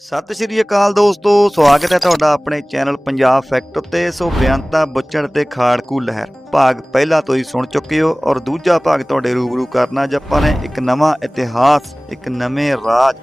ਸਤਿ ਸ਼੍ਰੀ ਅਕਾਲ ਦੋਸਤੋ, ਸਵਾਗਤ ਹੈ ਤੁਹਾਡਾ ਆਪਣੇ ਚੈਨਲ ਪੰਜਾਬ ਫੈਕਟ ਉੱਤੇ। ਸੋ ਬਿਆਨਤਾ ਬੁੱਚੜ ਤੇ ਖਾੜਕੂ ਲਹਿਰ। ਭਾਗ ਪਹਿਲਾ ਤੋਂ ਹੀ ਸੁਣ ਚੁੱਕੇ ਹੋ ਔਰ ਦੂਜਾ ਭਾਗ ਤੁਹਾਡੇ ਰੂਬਰੂ ਕਰਨਾ ਅੱਜ ਆਪਾਂ ਨੇ ਇੱਕ ਨਵਾਂ ਇਤਿਹਾਸ, ਇੱਕ ਨਵੇਂ ਰਾਜ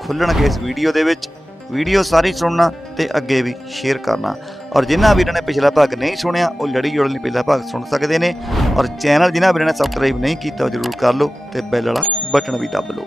ਖੁੱਲਣਗੇ ਇਸ ਵੀਡੀਓ ਦੇ ਵਿੱਚ। ਵੀਡੀਓ ਸਾਰੀ ਸੁਣਨਾ ਤੇ ਅੱਗੇ ਵੀ ਸ਼ੇਅਰ ਕਰਨਾ। ਔਰ ਜਿਨ੍ਹਾਂ ਵੀਰਾਂ ਨੇ ਪਿਛਲਾ ਭਾਗ ਨਹੀਂ ਸੁਣਿਆ, ਉਹ ਲੜੀ ਜੋੜ ਲਈ ਪਿਛਲਾ ਭਾਗ ਸੁਣ ਸਕਦੇ ਨੇ। ਔਰ ਚੈਨਲ ਜਿਨ੍ਹਾਂ ਵੀਰਾਂ ਨੇ ਸਬਸਕ੍ਰਾਈਬ ਨਹੀਂ ਕੀਤਾ, ਉਹ ਜ਼ਰੂਰ ਕਰ ਲਓ ਤੇ ਬੈਲ ਵਾਲਾ ਬਟਨ ਵੀ ਦੱਬ ਲਓ।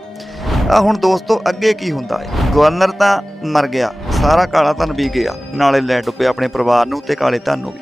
ਆ ਹੁਣ ਦੋਸਤੋ, ਅੱਗੇ ਕੀ ਹੁੰਦਾ ਹੈ? ਗਵਰਨਰ ਤਾਂ ਮਰ ਗਿਆ, ਸਾਰਾ ਕਾਲਾ ਧਨ ਵੀ ਗਿਆ, ਨਾਲੇ ਲੈ ਡੁੱਬੇ ਆਪਣੇ ਪਰਿਵਾਰ ਨੂੰ ਤੇ ਕਾਲੇ ਧਨ ਨੂੰ ਵੀ।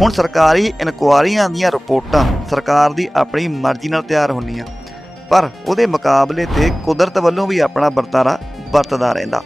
ਹੁਣ ਸਰਕਾਰੀ ਇਨਕੁਆਰੀਆਂ ਦੀਆਂ ਰਿਪੋਰਟਾਂ ਸਰਕਾਰ ਦੀ ਆਪਣੀ ਮਰਜ਼ੀ ਨਾਲ ਤਿਆਰ ਹੁੰਦੀਆਂ, ਪਰ ਉਹਦੇ ਮੁਕਾਬਲੇ ਤੇ ਕੁਦਰਤ ਵੱਲੋਂ ਵੀ ਆਪਣਾ ਵਰਤਾਰਾ ਵਰਤਦਾ ਰਹਿੰਦਾ।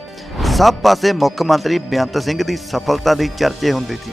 ਸਭ ਪਾਸੇ ਮੁੱਖ ਮੰਤਰੀ ਬੇਅੰਤ ਸਿੰਘ ਦੀ ਸਫਲਤਾ ਦੀ ਚਰਚੇ ਹੁੰਦੇ ਸੀ।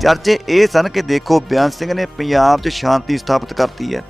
ਚਰਚੇ ਇਹ ਸਨ ਕਿ ਦੇਖੋ ਬੇਅੰਤ ਸਿੰਘ ਨੇ ਪੰਜਾਬ 'ਚ ਸ਼ਾਂਤੀ ਸਥਾਪਿਤ ਕਰਤੀ ਹੈ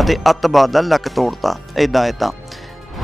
ਅਤੇ ਅੱਤਵਾਦ ਦਾ ਲੱਕ ਤੋੜਤਾ। ਇਦਾਂ ਇਦਾਂ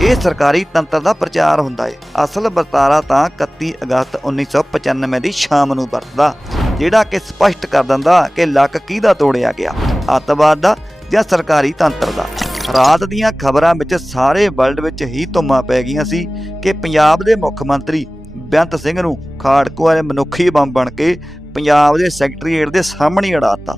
ਇਹ ਸਰਕਾਰੀ ਤੰਤਰ ਦਾ ਪ੍ਰਚਾਰ ਹੁੰਦਾ ਹੈ। ਅਸਲ ਵਰਤਾਰਾ ਤਾਂ 31 ਅਗਸਤ 1995 ਦੀ ਸ਼ਾਮ ਨੂੰ ਵਰਤਦਾ, ਜਿਹੜਾ ਕਿ ਸਪਸ਼ਟ ਕਰ ਦਿੰਦਾ ਕਿ ਲੱਕ ਕਿਹਦਾ ਤੋੜਿਆ ਗਿਆ, ਅੱਤਵਾਦ ਦਾ ਜਾਂ ਸਰਕਾਰੀ ਤੰਤਰ ਦਾ। ਰਾਤ ਦੀਆਂ ਖਬਰਾਂ ਵਿੱਚ ਸਾਰੇ ਵਰਲਡ ਵਿੱਚ ਹੀ ਧੁੰਮਾਂ ਪੈ ਗਈਆਂ ਸੀ ਕਿ ਪੰਜਾਬ ਦੇ ਮੁੱਖ ਮੰਤਰੀ ਬੇਅੰਤ ਸਿੰਘ ਨੂੰ ਖਾੜਕੂ ਵਾਲੇ ਮਨੁੱਖੀ ਬੰਬ ਬਣ ਕੇ ਪੰਜਾਬ ਦੇ ਸੈਕਟਰੀਏਟ ਦੇ ਸਾਹਮਣੇ ਅੜਾਤਾ।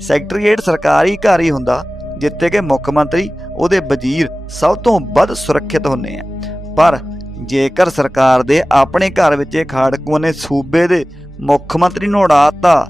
ਸੈਕਟਰੀਏਟ ਸਰਕਾਰੀ ਘਰ ਹੀ ਹੁੰਦਾ, ਜਿੱਥੇ ਕਿ ਮੁੱਖ ਮੰਤਰੀ ਉਹਦੇ ਵਜ਼ੀਰ ਸਭ ਤੋਂ ਵੱਧ ਸੁਰੱਖਿਅਤ ਹੁੰਦੇ ਆ। ਪਰ ਜੇਕਰ ਸਰਕਾਰ ਦੇ ਆਪਣੇ ਘਰ ਵਿੱਚ ਇਹ ਖਾੜਕੂਆਂ ਨੇ ਸੂਬੇ ਦੇ ਮੁੱਖ ਮੰਤਰੀ ਨੂੰ ਉਡਾਤਾ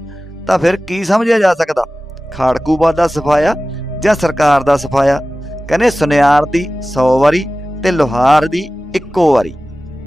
ਤਾਂ ਫਿਰ ਕੀ ਸਮਝਿਆ ਜਾ ਸਕਦਾ? ਖਾੜਕੂਬਾਦ ਦਾ ਸਫਾਇਆ ਜਾਂ ਸਰਕਾਰ ਦਾ ਸਫਾਇਆ? ਕਹਿੰਦੇ ਸੁਨਿਆਰ ਦੀ 100 ਵਾਰੀ ਤੇ ਲੋਹਾਰ ਦੀ ਇੱਕੋ ਵਾਰੀ।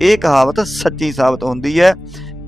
ਇਹ ਕਹਾਵਤ ਸੱਚੀ ਸਾਬਤ ਹੁੰਦੀ ਹੈ।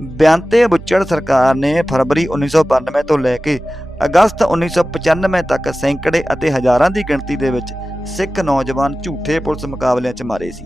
ਬਿਆੰਤੇ ਬੁੱਚੜ ਸਰਕਾਰ ਨੇ ਫਰਵਰੀ 1992 ਤੋਂ ਲੈ ਕੇ ਅਗਸਤ 1995 ਤੱਕ ਸੈਂਕੜੇ ਅਤੇ ਹਜ਼ਾਰਾਂ ਦੀ ਗਿਣਤੀ ਦੇ ਵਿੱਚ ਸਿੱਖ ਨੌਜਵਾਨ ਝੂਠੇ ਪੁਲਿਸ ਮੁਕਾਬਲਿਆਂ 'ਚ ਮਾਰੇ ਸੀ।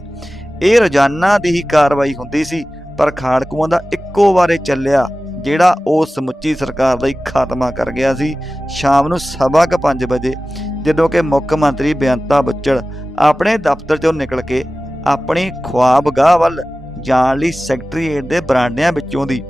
ਇਹ ਰੋਜ਼ਾਨਾ ਦੀ ਹੀ ਕਾਰਵਾਈ ਹੁੰਦੀ ਸੀ, ਪਰ ਖਾੜਕੂਆਂ ਦਾ ਇੱਕੋ ਵਾਰੇ ਚੱਲਿਆ, ਜਿਹੜਾ ਉਹ ਸਮੁੱਚੀ ਸਰਕਾਰ ਦਾ ਹੀ ਖਾਤਮਾ ਕਰ ਗਿਆ ਸੀ। ਸ਼ਾਮ ਨੂੰ ਸਵਾ ਕੁ ਪੰਜ ਵਜੇ ਜਦੋਂ ਕਿ ਮੁੱਖ ਮੰਤਰੀ ਬੇਅੰਤਾ ਬੁੱਚੜ ਆਪਣੇ ਦਫ਼ਤਰ 'ਚੋਂ ਨਿਕਲ ਕੇ ਆਪਣੀ ਖੁਆਬਗਾਹ ਵੱਲ ਜਾਣ ਲਈ ਸੈਕਟਰੀਏਟ ਦੇ ਬਰਾਂਡਿਆਂ ਵਿੱਚੋਂ ਦੀ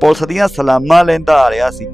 ਪੁਲਿਸ ਦੀਆਂ ਸਲਾਮਾਂ ਲੈਂਦਾ ਆ ਰਿਹਾ ਸੀ।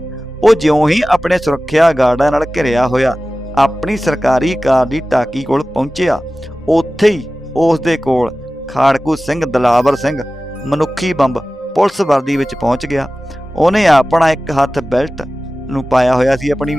ਉਹ ਜਿਉਂ ਹੀ ਆਪਣੇ ਸੁਰੱਖਿਆ ਗਾਰਡਾਂ ਨਾਲ ਘਿਰਿਆ ਹੋਇਆ ਆਪਣੀ ਸਰਕਾਰੀ ਕਾਰ ਦੀ ਟਾਕੀ ਕੋਲ ਪਹੁੰਚਿਆ। ਉੱਥੇ ਹੀ ਉਸ ਦੇ ਕੋਲ ਖਾੜਕੂ ਸਿੰਘ, ਦਲਾਵਰ ਸਿੰਘ, ਮਨੁੱਖੀ ਬੰਬ ਪੁਲਿਸ ਵਰਦੀ ਵਿੱਚ ਪਹੁੰਚ ਗਿਆ। ਉਹਨੇ ਆਪਣਾ ਇੱਕ ਹੱਥ ਬੈਲਟ ਨੂੰ ਪਾਇਆ ਹੋਇਆ ਸੀ ਆਪਣੀ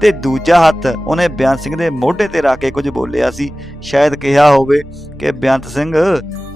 ਤੇ ਦੂਜਾ ਹੱਥ ਉਹਨੇ ਬਿਆਨ ਸਿੰਘ ਦੇ ਮੋਢੇ ਤੇ ਰੱਖ ਕੇ ਕੁਝ ਬੋਲਿਆ ਸੀ। ਸ਼ਾਇਦ ਕਿਹਾ ਹੋਵੇ ਕਿ ਬਿਆੰਤ ਸਿੰਘ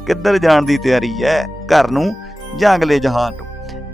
ਕਿੱਧਰ ਜਾਣ ਦੀ ਤਿਆਰੀ ਹੈ? ਘਰ ਨੂੰ ਜਾਂ ਅਗਲੇ ਜਹਾਨ ਨੂੰ?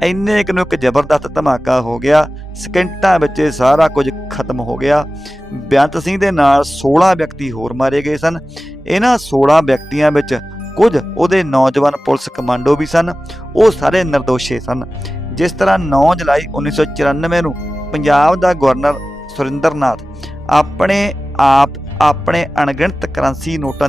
ਇੰਨੇ ਕੁ ਨੂੰ ਇੱਕ ਜ਼ਬਰਦਸਤ ਧਮਾਕਾ ਹੋ ਗਿਆ। ਸਕਿੰਟਾਂ ਵਿੱਚ ਸਾਰਾ ਕੁਝ ਖਤਮ ਹੋ ਗਿਆ। ਬੇਅੰਤ ਸਿੰਘ ਦੇ ਨਾਲ 16 ਵਿਅਕਤੀ ਹੋਰ ਮਾਰੇ ਗਏ ਸਨ। ਇਹਨਾਂ 16 ਵਿਅਕਤੀਆਂ ਵਿੱਚ ਕੁਝ ਉਹਦੇ ਨੌਜਵਾਨ ਪੁਲਿਸ ਕਮਾਂਡੋ ਵੀ ਸਨ। ਉਹ ਸਾਰੇ ਨਿਰਦੋਸ਼ੇ ਸਨ। ਜਿਸ ਤਰ੍ਹਾਂ 9 ਜੁਲਾਈ 1994 ਨੂੰ ਪੰਜਾਬ ਦਾ ਗਵਰਨਰ ਸੁਰਿੰਦਰਨਾਥ ਆਪਣੇ ਆਪ, ਆਪਣੇ ਅਣਗਿਣਤ ਕਰੰਸੀ ਨੋਟਾਂ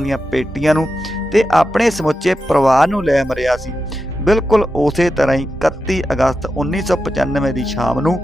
ਦੀਆਂ ਪੇਟੀਆਂ ਨੂੰ ਤੇ ਆਪਣੇ ਸਮੁੱਚੇ ਪਰਿਵਾਰ ਨੂੰ ਲੈ ਮਰਿਆ ਸੀ। ਬਿਲਕੁਲ ਉਸੇ ਤਰ੍ਹਾਂ ਹੀ 31 ਅਗਸਤ 1995 ਦੀ ਸ਼ਾਮ ਨੂੰ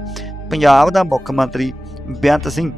ਪੰਜਾਬ ਦਾ ਮੁੱਖ ਮੰਤਰੀ ਬੇਅੰਤ ਸਿੰਘ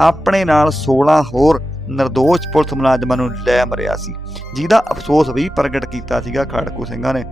ਆਪਣੇ ਨਾਲ 16 ਹੋਰ ਨਿਰਦੋਸ਼ ਪੁਲਿਸ ਮੁਲਾਜ਼ਮਾਂ ਨੂੰ ਲੈ ਮਰਿਆ ਸੀ, ਜਿਹਦਾ ਅਫਸੋਸ ਵੀ ਪ੍ਰਗਟ ਕੀਤਾ ਸੀਗਾ ਖਾੜਕੂ ਸਿੰਘਾਂ ਨੇ।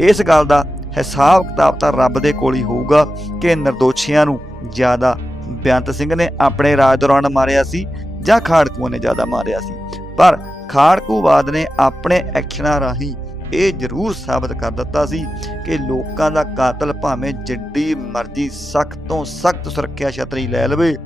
ਇਸ ਗੱਲ ਦਾ ਹਿਸਾਬ ਕਿਤਾਬ ਤਾਂ ਰੱਬ ਦੇ ਕੋਲ ਹੀ ਹੋਊਗਾ ਕਿ ਨਿਰਦੋਸ਼ੀਆਂ ਨੂੰ ਜ਼ਿਆਦਾ ਬੇਅੰਤ ਸਿੰਘ ਨੇ ਆਪਣੇ ਰਾਜ ਦੌਰਾਨ ਮਾਰਿਆ ਸੀ ਜਾਂ ਖਾੜਕੂਆਂ ਨੇ ਜ਼ਿਆਦਾ ਮਾਰਿਆ ਸੀ। ਪਰ ਖਾੜਕੂਵਾਦ ਨੇ ਆਪਣੇ ਐਕਸ਼ਨਾਂ ਰਾਹੀਂ ਇਹ ਜ਼ਰੂਰ ਸਾਬਤ ਕਰ ਦਿੱਤਾ ਸੀ ਕਿ ਲੋਕਾਂ ਦਾ ਕਾਤਲ ਭਾਵੇਂ ਜਿੱਡੀ ਮਰਜ਼ੀ ਸਖਤ ਤੋਂ ਸਖਤ ਸੁਰੱਖਿਆ ਛਤਰੀ ਲੈ ਲਵੇ,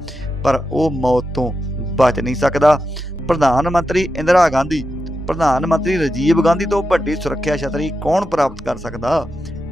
ਪਰ ਉਹ ਮੌਤ ਤੋਂ ਬਚ ਨਹੀਂ ਸਕਦਾ। ਪ੍ਰਧਾਨ ਮੰਤਰੀ ਇੰਦਰਾ ਗਾਂਧੀ, ਪ੍ਰਧਾਨ ਮੰਤਰੀ ਰਾਜੀਵ ਗਾਂਧੀ ਤੋਂ ਵੱਡੀ ਸੁਰੱਖਿਆ ਛਤਰੀ ਕੌਣ ਪ੍ਰਾਪਤ ਕਰ ਸਕਦਾ?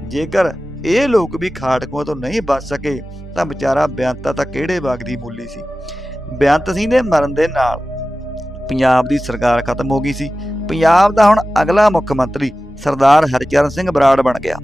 ਜੇਕਰ ਇਹ ਲੋਕ ਵੀ ਖਾੜਕੂਆਂ ਤੋਂ ਨਹੀਂ ਬਚ ਸਕੇ, ਤਾਂ ਵਿਚਾਰਾ ਬਿਆੰਤਾ ਤਾਂ ਕਿਹੜੇ ਬਾਗ ਦੀ ਮੂਲੀ ਸੀ? ਬਿਆੰਤ ਸਿੰਘ ਦੇ ਮਰਨ ਦੇ ਨਾਲ ਪੰਜਾਬ ਦੀ ਸਰਕਾਰ ਖਤਮ ਹੋ ਗਈ ਸੀ। ਪੰਜਾਬ ਦਾ ਹੁਣ ਅਗਲਾ ਮੁੱਖ ਮੰਤਰੀ ਸਰਦਾਰ ਹਰਚਰਨ ਸਿੰਘ ਬਰਾੜ ਬਣ ਗਿਆ।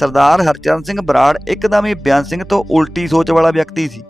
ਸਰਦਾਰ ਹਰਚਰਨ ਸਿੰਘ ਬਰਾੜ ਇੱਕਦਮ ਹੀ ਬਿਆਨ ਸਿੰਘ ਤੋਂ ਉਲਟੀ ਸੋਚ ਵਾਲਾ ਵਿਅਕਤੀ ਸੀ।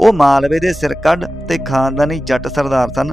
ਉਹ ਮਾਲਵੇ ਦੇ ਸਿਰਕੱਢ ਤੇ ਖਾਨਦਾਨੀ ਜੱਟ ਸਰਦਾਰ ਸਨ।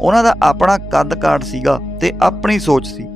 ਉਹਨਾਂ ਦਾ ਆਪਣਾ ਕੱਦ ਕਾਠ ਸੀਗਾ ਤੇ ਆਪਣੀ ਸੋਚ ਸੀ।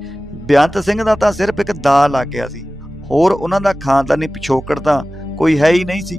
ਬਿਆੰਤ ਸਿੰਘ ਦਾ ਤਾਂ ਸਿਰਫ ਇੱਕ ਦਾ ਲੱਗ ਗਿਆ ਸੀ। ਹੋਰ ਉਹਨਾਂ ਦਾ ਖਾਨਦਾਨੀ ਪਿਛੋਕੜ ਤਾਂ ਕੋਈ ਹੈ ਹੀ ਨਹੀਂ ਸੀ।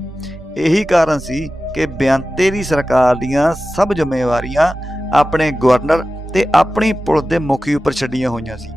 ਇਹੀ ਕਾਰਨ ਸੀ ਕਿ ਬਿਆੰਤੇ ਦੀ ਸਰਕਾਰ ਦੀਆਂ ਸਭ ਜ਼ਿੰਮੇਵਾਰੀਆਂ ਆਪਣੇ ਗਵਰਨਰ ਤੇ ਆਪਣੀ ਪੁਲਿਸ ਦੇ ਮੁਖੀ ਉੱਪਰ ਛੱਡੀਆਂ ਹੋਈਆਂ ਸੀ।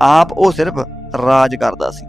ਆਪ ਉਹ ਸਿਰਫ ਰਾਜ ਕਰਦਾ ਸੀ।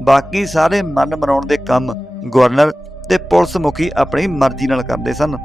ਬਾਕੀ ਸਾਰੇ ਮਨ ਮਨਾਉਣ ਦੇ ਕੰਮ ਗਵਰਨਰ ਤੇ ਪੁਲਿਸ ਮੁਖੀ ਆਪਣੀ ਮਰਜ਼ੀ ਨਾਲ ਕਰਦੇ ਸਨ।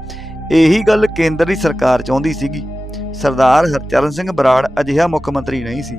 ਇਹੀ ਗੱਲ ਕੇਂਦਰ ਦੀ ਸਰਕਾਰ ਚਾਹੁੰਦੀ ਸੀਗੀ। ਸਰਦਾਰ ਹਰਚਰਨ ਸਿੰਘ ਬਰਾੜ ਅਜਿਹਾ ਮੁੱਖ ਮੰਤਰੀ ਨਹੀਂ ਸੀ।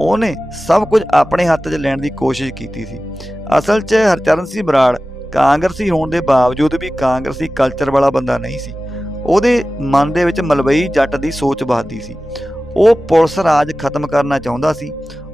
ਉਹਨੇ ਸਭ ਕੁਝ ਆਪਣੇ ਹੱਥ 'ਚ ਲੈਣ ਦੀ ਕੋਸ਼ਿਸ਼ ਕੀਤੀ ਸੀ। ਅਸਲ 'ਚ ਹਰਚਰਨ ਸਿੰਘ ਬਰਾੜ ਕਾਂਗਰਸੀ ਹੋਣ ਦੇ ਬਾਵਜੂਦ ਵੀ ਕਾਂਗਰਸੀ ਕਲਚਰ ਵਾਲਾ ਬੰਦਾ ਨਹੀਂ ਸੀ। ਉਹਦੇ ਮਨ ਦੇ ਵਿੱਚ ਮਲਵਈ ਜੱਟ ਦੀ ਸੋਚ ਵਸਦੀ ਸੀ। ਉਹ ਪੁਲਿਸ ਰਾਜ ਖਤਮ ਕਰਨਾ ਚਾਹੁੰਦਾ ਸੀ।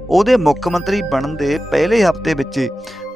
ਉਹਦੇ ਮੁੱਖ ਮੰਤਰੀ ਬਣਨ ਦੇ ਪਹਿਲੇ ਹਫ਼ਤੇ ਵਿੱਚ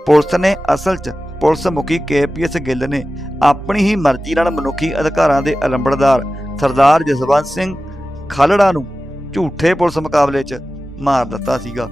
ਪੁਲਿਸ ਨੇ ਅਸਲ 'ਚ ਪੁਲਿਸ ਮੁਖੀ ਕੇਪੀਐਸ ਗਿੱਲ ਨੇ ਆਪਣੀ ਹੀ ਮਰਜ਼ੀ ਨਾਲ ਮਨੁੱਖੀ ਅਧਿਕਾਰਾਂ ਦੇ ਅਲੰਬੜਦਾਰ ਸਰਦਾਰ ਜਸਵੰਤ ਸਿੰਘ ਖਾਲੜਾ ਨੂੰ ਝੂਠੇ ਪੁਲਿਸ ਮੁਕਾਬਲੇ 'ਚ ਮਾਰ ਦਿੱਤਾ ਸੀਗਾ।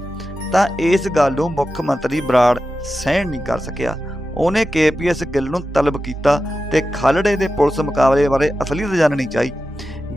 ਤਾਂ ਇਸ ਗੱਲ ਨੂੰ ਮੁੱਖ ਮੰਤਰੀ ਬਰਾੜ ਸਹਿਣ ਨਹੀਂ ਕਰ ਸਕਿਆ। ਉਹਨੇ ਕੇਪੀਐਸ ਗਿੱਲ ਨੂੰ ਤਲਬ ਕੀਤਾ ਤੇ ਖਾਲੜੇ ਦੇ ਪੁਲਿਸ ਮੁਕਾਬਲੇ ਬਾਰੇ ਅਸਲੀਅਤ ਜਾਣਨੀ ਚਾਹੀ।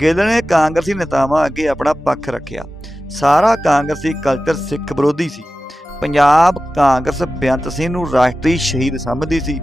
ਗਿੱਲ ਨੇ ਕਾਂਗਰਸੀ ਨੇਤਾਵਾਂ ਅੱਗੇ ਆਪਣਾ ਪੱਖ ਰੱਖਿਆ। ਸਾਰਾ ਕਾਂਗਰਸੀ ਕਲਚਰ ਸਿੱਖ ਵਿਰੋਧੀ ਸੀ। ਪੰਜਾਬ ਕਾਂਗਰਸ ਬੇਅੰਤ ਸਿੰਘ ਨੂੰ ਰਾਸ਼ਟਰੀ ਸ਼ਹੀਦ ਸਮਝਦੀ ਸੀ,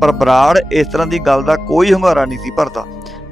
ਪਰ ਬਰਾੜ ਇਸ ਤਰ੍ਹਾਂ ਦੀ ਗੱਲ ਦਾ ਕੋਈ ਹੁੰਗਾਰਾ ਨਹੀਂ ਸੀ ਭਰਦਾ।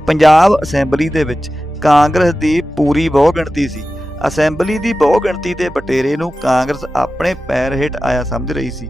ਪੰਜਾਬ ਅਸੈਂਬਲੀ ਦੇ ਵਿੱਚ ਕਾਂਗਰਸ ਦੀ ਪੂਰੀ ਬਹੁਗਿਣਤੀ ਸੀ। ਅਸੈਂਬਲੀ ਦੀ ਬਹੁਗਿਣਤੀ ਦੇ ਬਟੇਰੇ ਨੂੰ ਕਾਂਗਰਸ ਆਪਣੇ ਪੈਰ ਹੇਠ ਆਇਆ ਸਮਝ ਰਹੀ ਸੀ।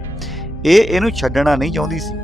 ਇਹ ਇਹਨੂੰ ਛੱਡਣਾ ਨਹੀਂ ਚਾਹੁੰਦੀ ਸੀ।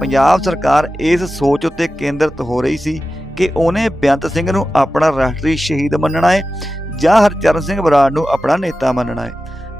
ਪੰਜਾਬ ਸਰਕਾਰ ਇਸ ਸੋਚ ਉੱਤੇ ਕੇਂਦਰਿਤ ਹੋ ਰਹੀ ਸੀ ਕਿ ਉਹਨੇ ਬੇਅੰਤ ਸਿੰਘ ਨੂੰ ਆਪਣਾ ਰਾਸ਼ਟਰੀ ਸ਼ਹੀਦ ਮੰਨਣਾ ਹੈ ਜਾਂ ਹਰਚਰਨ ਸਿੰਘ ਬਰਾੜ ਨੂੰ ਆਪਣਾ ਨੇਤਾ ਮੰਨਣਾ ਹੈ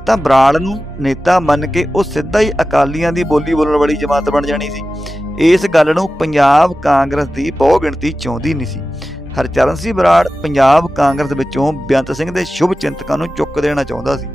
ਤਾਂ ਬਰਾੜ ਨੂੰ ਨੇਤਾ ਮੰਨ ਕੇ ਉਹ ਸਿੱਧਾ ਹੀ ਅਕਾਲੀਆਂ ਦੀ ਬੋਲੀ ਬੋਲਣ ਵਾਲੀ ਜਮਾਤ ਬਣ ਜਾਣੀ ਸੀ। ਇਸ ਗੱਲ ਨੂੰ ਪੰਜਾਬ ਕਾਂਗਰਸ ਦੀ ਬਹੁ ਗਿਣਤੀ ਚਾਹੁੰਦੀ ਨਹੀਂ ਸੀ। ਹਰਚਰਨ ਸਿੰਘ ਬਰਾੜ ਪੰਜਾਬ ਕਾਂਗਰਸ ਵਿੱਚੋਂ ਬੇਅੰਤ ਸਿੰਘ ਦੇ ਸ਼ੁਭ ਚਿੰਤਕਾਂ ਨੂੰ ਚੁੱਕ ਦੇਣਾ ਚਾਹੁੰਦਾ ਸੀ।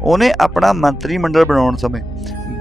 ਉਹਨੇ ਆਪਣਾ ਮੰਤਰੀ ਮੰਡਲ ਬਣਾਉਣ ਸਮੇਂ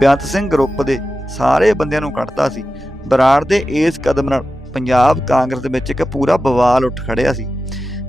ਬੇਅੰਤ ਸਿੰਘ ਗਰੁੱਪ ਦੇ ਸਾਰੇ ਬੰਦਿਆਂ ਨੂੰ ਕੱਢਤਾ ਸੀ। ਬਰਾੜ ਦੇ ਇਸ ਕਦਮ ਨਾਲ ਪੰਜਾਬ ਕਾਂਗਰਸ ਦੇ ਵਿੱਚ ਇੱਕ ਪੂਰਾ ਬਵਾਲ ਉੱਠ ਖੜਿਆ ਸੀ।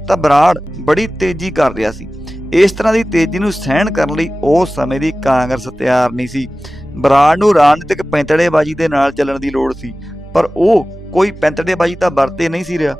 ਤਾਂ ਬਰਾੜ ਬੜੀ ਤੇਜ਼ੀ ਕਰ ਰਿਹਾ ਸੀ। ਇਸ ਤਰ੍ਹਾਂ ਦੀ ਤੇਜ਼ੀ ਨੂੰ ਸਹਿਣ ਕਰਨ ਲਈ ਉਸ ਸਮੇਂ ਦੀ ਕਾਂਗਰਸ ਤਿਆਰ ਨਹੀਂ ਸੀ। ਬਰਾੜ ਨੂੰ ਰਾਜਨੀਤਿਕ ਪੈਂਤੜੇਬਾਜ਼ੀ ਦੇ ਨਾਲ ਚੱਲਣ ਦੀ ਲੋੜ ਸੀ, ਪਰ ਉਹ ਕੋਈ ਪੈਂਤੜੇਬਾਜ਼ੀ ਤਾਂ ਵਰਤੇ ਨਹੀਂ ਸੀ ਰਿਹਾ।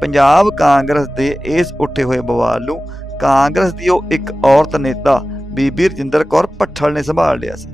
ਪੰਜਾਬ ਕਾਂਗਰਸ ਦੇ ਇਸ ਉੱਠੇ ਹੋਏ ਬਵਾਲ ਨੂੰ ਕਾਂਗਰਸ ਦੀ ਉਹ ਇੱਕ ਔਰਤ ਨੇਤਾ ਬੀਬੀ ਰਜਿੰਦਰ ਕੌਰ ਭੱਠਲ ਨੇ ਸੰਭਾਲ ਲਿਆ ਸੀ।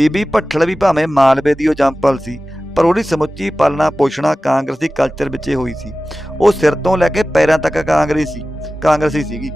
ਬੀਬੀ ਭੱਠਲ ਵੀ ਭਾਵੇਂ ਮਾਲਵੇ ਦੀ ਉਹ ਜੰਪਲ ਸੀ, ਪਰ ਉਹਦੀ ਸਮੁੱਚੀ ਪਾਲਣਾ ਪੋਸ਼ਣਾ ਕਾਂਗਰਸੀ ਕਲਚਰ ਵਿੱਚ ਹੋਈ ਸੀ। ਉਹ ਸਿਰ ਤੋਂ ਲੈ ਕੇ ਪੈਰਾਂ ਤੱਕ ਕਾਂਗਰਸੀ ਸੀ ਕਾਂਗਰਸੀ ਸੀਗੀ।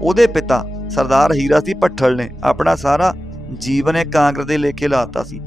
ਉਹਦੇ ਪਿਤਾ ਸਰਦਾਰ ਹੀਰਾ ਸਿੰਘ ਭੱਠਲ ਨੇ ਆਪਣਾ ਸਾਰਾ ਜੀਵਨ ਇਹ ਕਾਂਗਰਸ ਦੇ ਲੇਖੇ ਲਾਤਾ ਸੀ।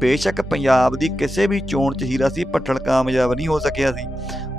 ਬੇਸ਼ੱਕ ਪੰਜਾਬ ਦੀ ਕਿਸੇ ਵੀ ਚੋਣ 'ਚ ਹੀਰਾ ਸਿੰਘ ਭੱਠਲ ਕਾਮਯਾਬ ਨਹੀਂ ਹੋ ਸਕਿਆ ਸੀ।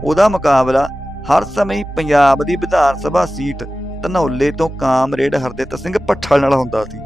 ਉਹਦਾ ਮੁਕਾਬਲਾ ਹਰ ਸਮੇਂ ਪੰਜਾਬ ਦੀ ਵਿਧਾਨ ਸਭਾ ਸੀਟ ਧਨੌਲੇ ਤੋਂ ਕਾਮਰੇਡ ਹਰਦਿੱਤ ਸਿੰਘ ਭੱਠਲ ਨਾਲ ਹੁੰਦਾ ਸੀ।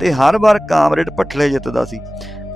ਤੇ ਹਰ ਵਾਰ ਕਾਮਰੇਡ ਭੱਠਲੇ ਜਿੱਤਦਾ ਸੀ।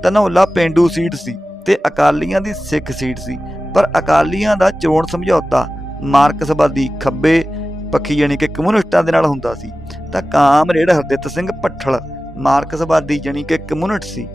ਧਨੌਲਾ ਪਿੰਡੂ ਸੀਟ ਸੀ ਤੇ ਅਕਾਲੀਆਂ ਦੀ ਸਿੱਖ ਸੀਟ ਸੀ। ਪਰ ਅਕਾਲੀਆਂ ਦਾ ਚੋਣ ਸਮਝੌਤਾ ਮਾਰਕਸਵਾਦੀ ਖੱਬੇ ਪੱਖੀ ਯਾਨੀ ਕਿ ਕਮਿਊਨਿਸਟਾਂ ਦੇ ਨਾਲ ਹੁੰਦਾ ਸੀ। ਤਾਂ ਕਾਮਰੇਡ ਹਰਦਿੱਤ ਸਿੰਘ ਭੱਠਲ ਮਾਰਕਸਵਾਦੀ ਯਾਨੀ ਕਿ ਕਮਿਊਨਿਸਟ ਸੀ।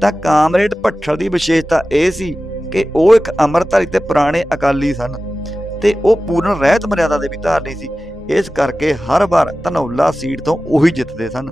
ਤਾਂ ਕਾਮਰੇਡ ਭੱਠਲ ਦੀ ਵਿਸ਼ੇਸ਼ਤਾ ਇਹ ਸੀ ਕਿ ਉਹ ਇੱਕ ਅਮਰਧਾਰੀ ਤੇ ਪੁਰਾਣੇ ਅਕਾਲੀ ਸਨ ਤੇ ਉਹ ਪੂਰਨ ਰਹਿਤ ਮਰਿਆਦਾ ਦੇ ਵੀ ਧਾਰਨੀ ਸੀ। ਇਸ ਕਰਕੇ ਹਰ ਵਾਰ ਧਨੌਲਾ ਸੀਟ ਤੋਂ ਉਹੀ ਜਿੱਤਦੇ ਸਨ।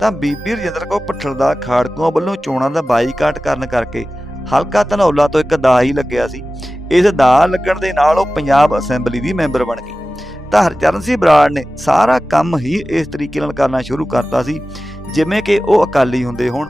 ਤਾਂ ਬੀਬੀ ਰਜਿੰਦਰ ਕੌਰ ਭੱਠਲ ਦਾ ਖਾੜਕੂਆਂ ਵੱਲੋਂ ਚੋਣਾਂ ਦਾ ਬਾਈਕਾਟ ਕਰਨ ਕਰਕੇ ਹਲਕਾ ਧਨੌਲਾ ਤੋਂ ਇੱਕ ਦਾ ਹੀ ਲੱਗਿਆ ਸੀ। ਇਸ ਦਾ ਲੱਗਣ ਦੇ ਨਾਲ ਉਹ ਪੰਜਾਬ ਅਸੈਂਬਲੀ ਦੀ ਮੈਂਬਰ ਬਣ ਗਈ। ਤਾਂ ਹਰਚਰਨ ਸਿੰਘ ਬਰਾੜ ਨੇ ਸਾਰਾ ਕੰਮ ਹੀ ਇਸ ਤਰੀਕੇ ਨਾਲ ਕਰਨਾ ਸ਼ੁਰੂ ਕਰਤਾ ਸੀ, ਜਿਵੇਂ ਕਿ ਉਹ ਅਕਾਲੀ ਹੁੰਦੇ ਹੋਣ।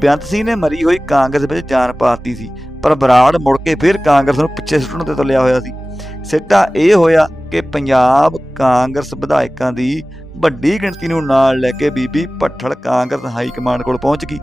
ਬੇਅੰਤ ਸਿੰਘ ਨੇ ਮਰੀ ਹੋਈ ਕਾਂਗਰਸ ਵਿੱਚ ਜਾਨ ਪਾਤੀ ਸੀ, ਪਰ ਬਰਾੜ ਮੁੜ ਕੇ ਫਿਰ ਕਾਂਗਰਸ ਨੂੰ ਪਿੱਛੇ ਸੁੱਟਣ ਤੇ ਤੁਲਿਆ ਹੋਇਆ ਸੀ। ਸਿੱਟਾ ਇਹ ਹੋਇਆ ਕਿ ਪੰਜਾਬ ਕਾਂਗਰਸ ਵਿਧਾਇਕਾਂ ਦੀ ਵੱਡੀ ਗਿਣਤੀ ਨੂੰ ਨਾਲ ਲੈ ਕੇ ਬੀਬੀ ਭੱਠਲ ਕਾਂਗਰਸ ਹਾਈ ਕਮਾਂਡ ਕੋਲ ਪਹੁੰਚ ਗਈ।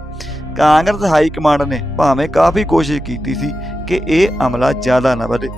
ਕਾਂਗਰਸ ਹਾਈ ਕਮਾਂਡ ਨੇ ਭਾਵੇਂ ਕਾਫੀ ਕੋਸ਼ਿਸ਼ ਕੀਤੀ ਸੀ ਕਿ ਇਹ ਅਮਲਾ ਜ਼ਿਆਦਾ ਨਾ ਵਧੇ,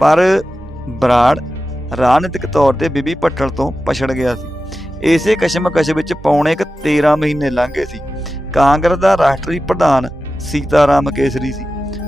ਪਰ ਬਰਾੜ ਰਾਜਨੀਤਿਕ ਤੌਰ ਤੇ ਬੀਬੀ ਭੱਠਲ ਤੋਂ ਪਛੜ ਗਿਆ ਸੀ। ਇਸੇ ਕਸ਼ਮਕਸ਼ ਵਿੱਚ ਪੌਣੇ ਇੱਕ 13 ਮਹੀਨੇ ਲੰਘੇ ਸੀ। ਕਾਂਗਰਸ ਦਾ ਰਾਸ਼ਟਰੀ ਪ੍ਰਧਾਨ ਸੀਤਾਰਾਮ ਕੇਸਰੀ ਸੀ।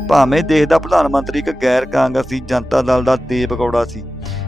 ਭਾਵੇਂ ਦੇਸ਼ ਦਾ ਪ੍ਰਧਾਨ ਮੰਤਰੀ ਇੱਕ ਗੈਰ ਕਾਂਗਰਸੀ ਜਨਤਾ ਦਲ ਦਾ ਦੇਵਗੌੜਾ ਸੀ।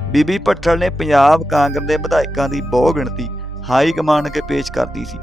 ਬੀਬੀ ਭੱਠਲ ਨੇ ਪੰਜਾਬ ਕਾਂਗਰਸ ਦੇ ਵਿਧਾਇਕਾਂ ਦੀ ਬਹੁ ਗਿਣਤੀ ਹਾਈ ਕਮਾਂਡ ਅੱਗੇ ਪੇਸ਼ ਕਰਦੀ ਸੀ।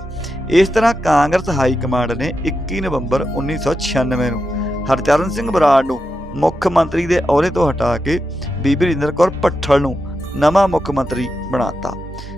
ਇਸ ਤਰ੍ਹਾਂ ਕਾਂਗਰਸ ਹਾਈ ਕਮਾਂਡ ਨੇ 21 ਨਵੰਬਰ 1996 ਨੂੰ ਹਰਚਰਨ ਸਿੰਘ ਬਰਾੜ ਨੂੰ ਮੁੱਖ ਮੰਤਰੀ ਦੇ ਅਹੁਦੇ ਤੋਂ ਹਟਾ ਕੇ ਬੀਬੀ ਰਿੰਦਰ ਕੌਰ ਭੱਠਲ ਨੂੰ ਨਵਾਂ ਮੁੱਖ ਮੰਤਰੀ ਬਣਾਤਾ।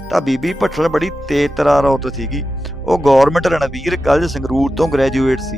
ਤਾਂ ਬੀਬੀ ਭੱਠਲ ਬੜੀ ਤੇਜ਼ ਤਰਾਰ ਔਰਤ ਸੀਗੀ। ਉਹ ਗਵਰਨਮੈਂਟ ਰਣਵੀਰ ਕਾਲਜ ਸੰਗਰੂਰ ਤੋਂ ਗ੍ਰੈਜੂਏਟ ਸੀ।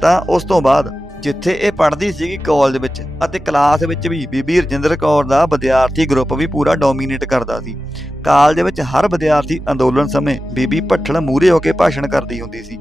ਤਾਂ ਉਸ ਤੋਂ ਬਾਅਦ ਜਿੱਥੇ ਇਹ ਪੜ੍ਹਦੀ ਸੀਗੀ ਕਾਲਜ ਵਿੱਚ ਅਤੇ ਕਲਾਸ ਵਿੱਚ ਵੀ ਬੀਬੀ ਰਜਿੰਦਰ ਕੌਰ ਦਾ ਵਿਦਿਆਰਥੀ ਗਰੁੱਪ ਵੀ ਪੂਰਾ ਡੋਮੀਨੇਟ ਕਰਦਾ ਸੀ। ਕਾਲਜ ਵਿੱਚ ਹਰ ਵਿਦਿਆਰਥੀ ਅੰਦੋਲਨ ਸਮੇਂ ਬੀਬੀ ਭੱਠਲ ਮੂਰੇ ਹੋ ਕੇ ਭਾਸ਼ਣ ਕਰਦੀ ਹੁੰਦੀ ਸੀ।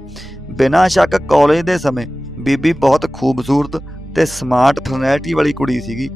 ਬਿਨਾਂ ਸ਼ੱਕ ਕਾਲਜ ਦੇ ਸਮੇਂ ਬੀਬੀ ਬਹੁਤ ਖੂਬਸੂਰਤ ਤੇ ਸਮਾਰਟ ਪਰਸਨੈਲਿਟੀ ਵਾਲੀ ਕੁੜੀ ਸੀਗੀ।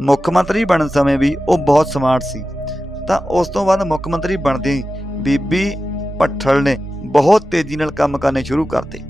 ਮੁੱਖ ਮੰਤਰੀ ਬਣਨ ਸਮੇਂ ਵੀ ਉਹ ਬਹੁਤ ਸਮਾਰਟ ਸੀ। ਤਾਂ ਉਸ ਤੋਂ ਬਾਅਦ ਮੁੱਖ ਮੰਤਰੀ ਬਣਦੇ ਹੀ ਬੀਬੀ ਭੱਠਲ ਨੇ ਬਹੁਤ ਤੇਜ਼ੀ ਨਾਲ ਕੰਮ ਕਰਨੇ ਸ਼ੁਰੂ ਕਰਤੇ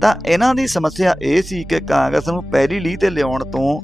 ਤਾਂ ਇਹਨਾਂ ਦੀ ਸਮੱਸਿਆ ਇਹ ਸੀ ਕਿ ਕਾਂਗਰਸ ਨੂੰ ਪਹਿਲੀ ਲੀਹ ਤੇ ਲਿਆਉਣ ਤੋਂ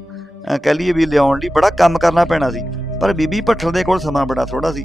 ਕਹਿ ਲਈਏ ਵੀ ਲਿਆਉਣ ਲਈ ਬੜਾ ਕੰਮ ਕਰਨਾ ਪੈਣਾ ਸੀ, ਪਰ ਬੀਬੀ ਭੱਠਲ ਦੇ ਕੋਲ ਸਮਾਂ ਬੜਾ ਥੋੜਾ ਸੀ।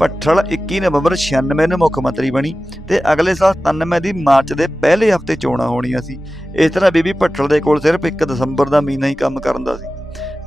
ਭੱਠਲ 21 ਨਵੰਬਰ 96 ਨੂੰ ਮੁੱਖ ਮੰਤਰੀ ਬਣੀ ਤੇ ਅਗਲੇ ਸਾਲ 97 ਦੀ ਮਾਰਚ ਦੇ ਪਹਿਲੇ ਹਫ਼ਤੇ ਚੋਣਾਂ ਹੋਣੀਆਂ ਸੀ। ਇਸ ਤਰ੍ਹਾਂ ਬੀਬੀ ਭੱਠਲ ਦੇ ਕੋਲ ਸਿਰਫ 1 ਦਸੰਬਰ ਦਾ ਮਹੀਨਾ ਹੀ ਕੰਮ ਕਰਨ ਦਾ ਸੀ।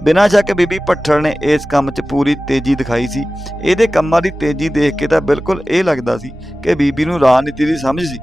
ਬਿਨਾਂ ਸ਼ੱਕ ਬੀਬੀ ਭੱਠਲ ਨੇ ਇਸ ਕੰਮ 'ਚ ਪੂਰੀ ਤੇਜ਼ੀ ਦਿਖਾਈ ਸੀ। ਇਹਦੇ ਕੰਮਾਂ ਦੀ ਤੇਜ਼ੀ ਦੇਖ ਕੇ ਤਾਂ ਬਿਲਕੁਲ ਇਹ ਲੱਗਦਾ ਸੀ ਕਿ ਬੀਬੀ ਨੂੰ ਰਾਜਨੀਤੀ ਦੀ ਸਮਝ ਸੀ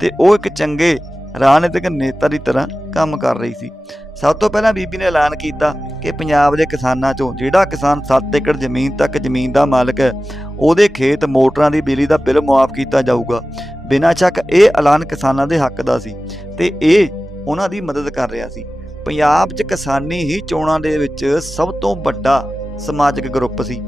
ਤੇ ਉਹ ਇੱਕ ਚੰਗੇ ਰਾਜਨੀਤਿਕ ਨੇਤਾ ਦੀ ਤਰ੍ਹਾਂ ਕੰਮ ਕਰ ਰਹੀ ਸੀ। ਸਭ ਤੋਂ ਪਹਿਲਾਂ ਬੀਬੀ ਨੇ ਐਲਾਨ ਕੀਤਾ ਕਿ ਪੰਜਾਬ ਦੇ ਕਿਸਾਨਾਂ 'ਚੋਂ ਜਿਹੜਾ ਕਿਸਾਨ 7 ਏਕੜ ਜ਼ਮੀਨ ਤੱਕ ਜ਼ਮੀਨ ਦਾ ਮਾਲਕ ਹੈ, ਉਹਦੇ ਖੇਤ ਮੋਟਰਾਂ ਦੀ ਬਿਜਲੀ ਦਾ ਬਿੱਲ ਮੁਆਫ ਕੀਤਾ ਜਾਊਗਾ। ਬਿਨਾਂ ਸ਼ੱਕ ਇਹ ਐਲਾਨ ਕਿਸਾਨਾਂ ਦੇ ਹੱਕ ਦਾ ਸੀ ਤੇ ਇਹ ਉਹਨਾਂ ਦੀ ਮਦਦ ਕਰ ਰਿਹਾ ਸੀ। ਪੰਜਾਬ 'ਚ ਕਿਸਾਨੀ ਹੀ ਚੋਣਾਂ ਦੇ ਵਿੱਚ ਸਭ ਤੋਂ ਵੱਡਾ ਸਮਾਜਿਕ ਗਰੁੱਪ ਸੀ।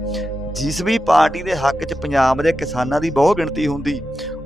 ਜਿਸ ਵੀ ਪਾਰਟੀ ਦੇ ਹੱਕ 'ਚ ਪੰਜਾਬ ਦੇ ਕਿਸਾਨਾਂ ਦੀ ਬਹੁ ਗਿਣਤੀ ਹੁੰਦੀ,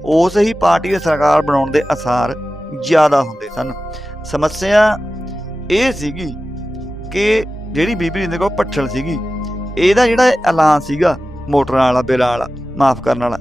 ਉਸ ਹੀ ਪਾਰਟੀ ਦੀ ਸਰਕਾਰ ਬਣਾਉਣ ਦੇ ਅਸਾਰ ਜ਼ਿਆਦਾ ਹੁੰਦੇ ਸਨ। ਸਮੱਸਿਆ ਇਹ ਸੀਗੀ ਕਿ ਜਿਹੜੀ ਬੀਬੀ ਜਿੰਦੇ ਕੋਲ ਪੱਠਲ ਸੀਗੀ। ਇਹਦਾ ਜਿਹੜਾ ਐਲਾਨ ਸੀਗਾ ਮੋਟਰਾਂ ਵਾਲਾ, ਬਿੱਲਾਂ ਵਾਲਾ, ਮਾਫ ਕਰਨ ਵਾਲਾ,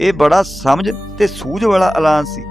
ਇਹ ਬੜਾ ਸਮਝ ਤੇ ਸੂਝ ਵਾਲਾ ਐਲਾਨ ਸੀ।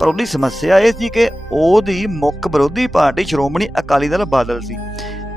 ਪਰ ਉਹਦੀ ਸਮੱਸਿਆ ਇਹ ਸੀ ਕਿ ਉਹਦੀ ਮੁੱਖ ਵਿਰੋਧੀ ਪਾਰਟੀ ਸ਼੍ਰੋਮਣੀ ਅਕਾਲੀ ਦਲ ਬਾਦਲ ਸੀ।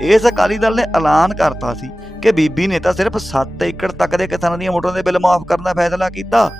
ਇਸ ਅਕਾਲੀ ਦਲ ਨੇ ਐਲਾਨ ਕਰਤਾ ਸੀ ਕਿ ਬੀਬੀ ਨੇ ਤਾਂ ਸਿਰਫ 7 ਏਕੜ ਤੱਕ ਦੇ ਕਿਸਾਨਾਂ ਦੀਆਂ ਮੋਟਰਾਂ ਦੇ ਬਿੱਲ ਮਾਫ ਕਰਨ ਦਾ ਫੈਸਲਾ ਕੀਤਾ।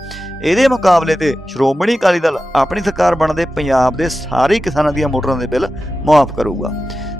ਇਹਦੇ ਮੁਕਾਬਲੇ ਤੇ ਸ਼੍ਰੋਮਣੀ ਅਕਾਲੀ ਦਲ ਆਪਣੀ ਸਰਕਾਰ ਬਣਦੇ ਪੰਜਾਬ ਦੇ ਸਾਰੇ ਕਿਸਾਨਾਂ ਦੀਆਂ ਮੋਟਰਾਂ ਦੇ ਬਿੱਲ ਮਾਫ ਕਰੂਗਾ।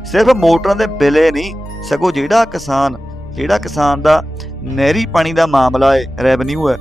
ਸਿਰਫ ਮੋਟਰਾਂ ਦੇ ਬਿੱਲੇ ਨਹੀਂ, ਸਗੋਂ ਜਿਹੜਾ ਕਿਸਾਨ ਜਿਹੜਾ ਕਿਸਾਨ ਦਾ ਨਹਿਰੀ ਪਾਣੀ ਦਾ ਮਾਮਲਾ ਹੈ, ਰੈਵਨਿਊ ਹੈ,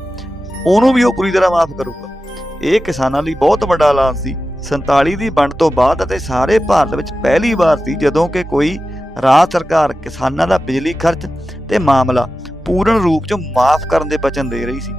ਉਹਨੂੰ ਵੀ ਉਹ ਪੂਰੀ ਤਰ੍ਹਾਂ ਮਾਫ ਕਰੂਗਾ। ਇਹ ਕਿਸਾਨਾਂ ਲਈ ਬਹੁਤ ਵੱਡਾ ਐਲਾਨ ਸੀ। 47 ਦੀ ਵੰਡ ਤੋਂ ਬਾਅਦ ਅਤੇ ਸਾਰੇ ਭਾਰਤ ਵਿੱਚ ਪਹਿਲੀ ਵਾਰ ਸੀ ਜਦੋਂ ਕਿ ਕੋਈ ਰਾਜ ਸਰਕਾਰ ਕਿਸਾਨਾਂ ਦਾ ਬਿਜਲੀ ਖਰਚ ਤੇ ਮਾਮਲਾ ਪੂਰਨ ਰੂਪ 'ਚ ਮਾਫ ਕਰਨ ਦੇ ਬਚਨ ਦੇ ਰਹੀ ਸੀ।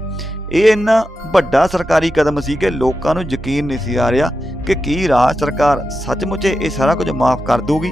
ਇਹ ਇੰਨਾ ਵੱਡਾ ਸਰਕਾਰੀ ਕਦਮ ਸੀ ਕਿ ਲੋਕਾਂ ਨੂੰ ਯਕੀਨ ਨਹੀਂ ਸੀ ਆ ਰਿਹਾ ਕਿ ਕੀ ਰਾਜ ਸਰਕਾਰ ਸੱਚਮੁੱਚ ਇਹ ਸਾਰਾ ਕੁਝ ਮਾਫ ਕਰ ਦੂਗੀ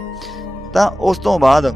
ਤਾਂ ਉਸ ਤੋਂ ਬਾਅਦ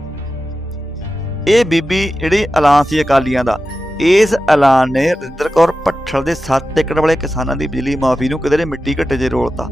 ਇਹ ਬੀਬੀ ਜਿਹੜੀ ਐਲਾਨ ਸੀ ਅਕਾਲੀਆਂ ਦਾ, ਇਸ ਐਲਾਨ ਨੇ ਰਿੰਦਰ ਕੌਰ ਪੱਠਲ ਦੇ 7 ਏਕੜ ਵਾਲੇ ਕਿਸਾਨਾਂ ਦੀ ਬਿਜਲੀ ਮਾਫੀ ਨੂੰ ਕਿਤੇ ਮਿੱਟੀ ਘੱਟੇ 'ਚ ਰੋਲਤਾ।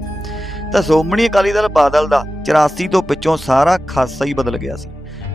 ਤਾਂ ਸ਼੍ਰੋਮਣੀ ਅਕਾਲੀ ਦਲ ਬਾਦਲ ਦਾ 84 ਤੋਂ ਪਿੱਛੋਂ ਸਾਰਾ ਖਾਸਾ ਹੀ ਬਦਲ ਗਿਆ ਸੀ।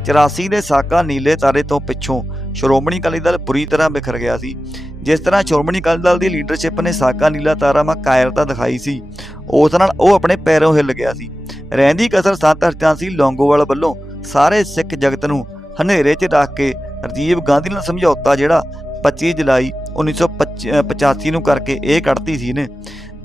84 ਦੇ ਸਾਕਾ ਨੀਲੇ ਤਾਰੇ ਤੋਂ ਪਿੱਛੋਂ ਸ਼੍ਰੋਮਣੀ ਅਕਾਲੀ ਦਲ ਬੁਰੀ ਤਰ੍ਹਾਂ ਬਿਖਰ ਗਿਆ ਸੀ। ਜਿਸ ਤਰ੍ਹਾਂ ਸ਼੍ਰੋਮਣੀ ਅਕਾਲੀ ਦਲ ਦੀ ਲੀਡਰਸ਼ਿਪ ਨੇ ਸਾਕਾ ਨੀਲਾ ਤਾਰਾ ਮਾ ਕਾਇਰਤਾ ਦਿਖਾਈ ਸੀ, ਉਸ ਨਾਲ ਉਹ ਆਪਣੇ ਪੈਰੋਂ ਹਿੱਲ ਗਿਆ ਸੀ। ਰਹਿੰਦੀ ਕਸਰ ਸੰਤ ਹਰਚਾਂਸੀ ਲੌਂਗੋਵਾਲ ਵੱਲੋਂ ਸਾਰੇ ਸਿੱਖ ਜਗਤ ਨੂੰ ਹਨੇਰੇ 'ਚ ਰੱਖ ਕੇ ਰਾਜੀਵ ਗਾਂਧੀ ਨਾਲ ਸਮਝੌਤਾ ਜਿਹੜਾ 25 ਜੁਲਾਈ 1985 ਨੂੰ ਕਰਕੇ ਇਹ ਕੱਢਤੀ ਸੀ ਨੇ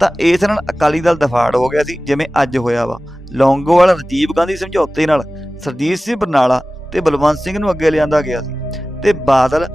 ਤਾਂ ਇਸ ਨਾਲ ਅਕਾਲੀ ਦਲ ਦਫਾੜ ਹੋ ਗਿਆ ਸੀ, ਜਿਵੇਂ ਅੱਜ ਹੋਇਆ ਵਾ। ਲੌਂਗੋਵਾਲ ਰਾਜੀਵ ਗਾਂਧੀ ਸਮਝੌਤੇ ਨਾਲ ਸਰਜੀਤ ਸਿੰਘ ਬਰਨਾਲਾ ਤੇ ਬਲਵੰਤ ਸਿੰਘ ਨੂੰ ਅੱਗੇ ਲਿਆਂਦਾ ਗਿਆ ਸੀ ਤੇ ਬਾਦਲ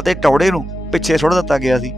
ਅਤੇ ਟੌੜੇ ਨੂੰ ਪਿੱਛੇ ਛੋੜ ਦਿੱਤਾ ਗਿਆ ਸੀ।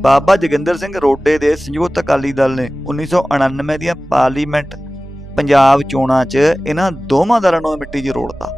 ਬਾਬਾ ਜੋਗਿੰਦਰ ਸਿੰਘ ਰੋਡੇ ਦੇ ਸੰਯੁਕਤ ਅਕਾਲੀ ਦਲ ਨੇ 1999 ਦੀਆਂ ਪਾਰਲੀਮੈਂਟ ਪੰਜਾਬ ਚੋਣਾਂ 'ਚ ਇਹਨਾਂ ਦੋਵਾਂ ਦਲਾਂ ਨੂੰ ਮਿੱਟੀ 'ਚ ਰੋੜਤਾ।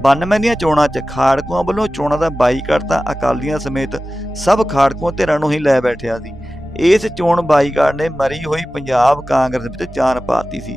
92 ਦੀਆਂ ਚੋਣਾਂ 'ਚ ਖਾੜਕੂਆਂ ਵੱਲੋਂ ਚੋਣਾਂ ਦਾ ਬਾਈਕਾਟ ਤਾਂ ਅਕਾਲੀਆਂ ਸਮੇਤ ਸਭ ਖਾੜਕੂਆਂ ਧਿਰਾਂ ਨੂੰ ਹੀ ਲੈ ਬੈਠਿਆ ਸੀ। ਇਸ ਚੋਣ ਬਾਈਕਾਟ ਨੇ ਮਰੀ ਹੋਈ ਪੰਜਾਬ ਕਾਂਗਰਸ ਵਿੱਚ ਜਾਨ ਪਾਤੀ ਸੀ।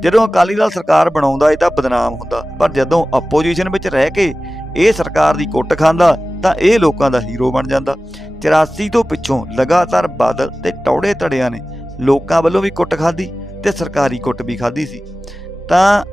ਜਦੋਂ ਅਕਾਲੀ ਦਲ ਸਰਕਾਰ ਬਣਾਉਂਦਾ ਇਹ ਤਾਂ ਬਦਨਾਮ ਹੁੰਦਾ, ਪਰ ਜਦੋਂ ਆਪੋਜੀਸ਼ਨ ਵਿੱਚ ਰਹਿ ਕੇ ਇਹ ਸਰਕਾਰ ਦੀ ਕੁੱਟ ਖਾਂਦਾ, ਤਾਂ ਇਹ ਲੋਕਾਂ ਦਾ ਹੀਰੋ ਬਣ ਜਾਂਦਾ। 84 ਤੋਂ ਪਿੱਛੋਂ ਲਗਾਤਾਰ ਬਾਦਲ ਤੇ ਟੌੜੇ ਧੜਿਆਂ ਨੇ ਲੋਕਾਂ ਵੱਲੋਂ ਵੀ ਕੁੱਟ ਖਾਧੀ ਤੇ ਸਰਕਾਰੀ ਕੁੱਟ ਵੀ ਖਾਧੀ ਸੀ। ਤਾਂ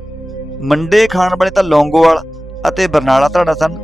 ਮੰਡੇ ਖਾਣ ਵਾਲੇ ਤਾਂ ਲੌਂਗੋਵਾਲ ਅਤੇ ਬਰਨਾਲਾ ਧੜਾ ਸਨ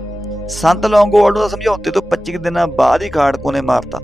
ਸੰਤ ਲੌਂਗੋਵਾਲ ਨੂੰ ਸਮਝੌਤੇ ਤੋਂ 25 ਦਿਨਾਂ ਬਾਅਦ ਹੀ ਖਾੜਕੋ ਨੇ ਮਾਰਤਾ।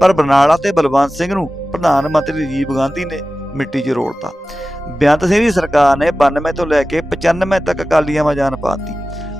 ਪਰ ਬਰਨਾਲਾ ਤੇ ਬਲਵੰਤ ਸਿੰਘ ਨੂੰ ਪ੍ਰਧਾਨ ਮੰਤਰੀ ਰਾਜੀਵ ਗਾਂਧੀ ਨੇ ਮਿੱਟੀ 'ਚ ਰੋੜਤਾ। ਬੇਅੰਤ ਸਿੰਘ ਦੀ ਸਰਕਾਰ ਨੇ 92 ਤੋਂ ਲੈ ਕੇ 95 ਤੱਕ ਅਕਾਲੀਆਂ ਮਾ ਜਾਨ ਪਾਤੀ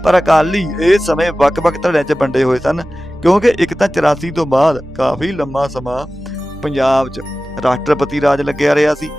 ਪਰ ਅਕਾਲੀ ਇਸ ਸਮੇਂ ਵੱਖ-ਵੱਖ ਧੜਿਆਂ 'ਚ ਵੰਡੇ ਹੋਏ ਸਨ, ਕਿਉਂਕਿ ਇੱਕ ਤਾਂ 84 ਤੋਂ ਬਾਅਦ ਕਾਫੀ ਲੰਮਾ ਸਮਾਂ ਪੰਜਾਬ 'ਚ ਰਾਸ਼ਟਰਪਤੀ ਰਾਜ ਲੱਗਿਆ ਰਿਹਾ ਸੀ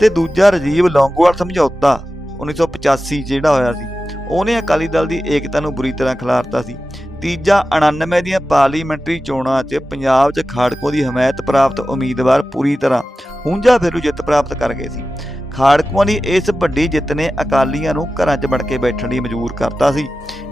ਤੇ ਦੂਜਾ ਰਾਜੀਵ ਲੌਂਗੋਵਾਲ ਸਮਝੌਤਾ 1985 ਜਿਹੜਾ ਹੋਇਆ ਸੀ। ਉਹਨੇ ਅਕਾਲੀ ਦਲ ਦੀ ਏਕਤਾ ਨੂੰ ਬੁਰੀ ਤਰ੍ਹਾਂ ਖਿਲਾਰਤਾ ਸੀ। ਤੀਜਾ 99 ਦੀਆਂ ਪਾਰਲੀਮੈਂਟਰੀ ਚੋਣਾਂ 'ਚ ਪੰਜਾਬ 'ਚ ਖਾੜਕੂ ਦੀ ਹਮਾਇਤ ਪ੍ਰਾਪਤ ਉਮੀਦਵਾਰ ਪੂਰੀ ਤਰ੍ਹਾਂ ਹੁੰਜਾ ਫੇਰੂ ਜਿੱਤ ਪ੍ਰਾਪਤ ਕਰ ਗਏ ਸੀ। ਖਾੜਕੂਆਂ ਦੀ ਇਸ ਵੱਡੀ ਜਿੱਤ ਨੇ ਅਕਾਲੀਆਂ ਨੂੰ ਘਰਾਂ 'ਚ ਬਣ ਕੇ ਬੈਠਣ ਲਈ ਮਜਬੂਰ ਕਰਤਾ ਸੀ।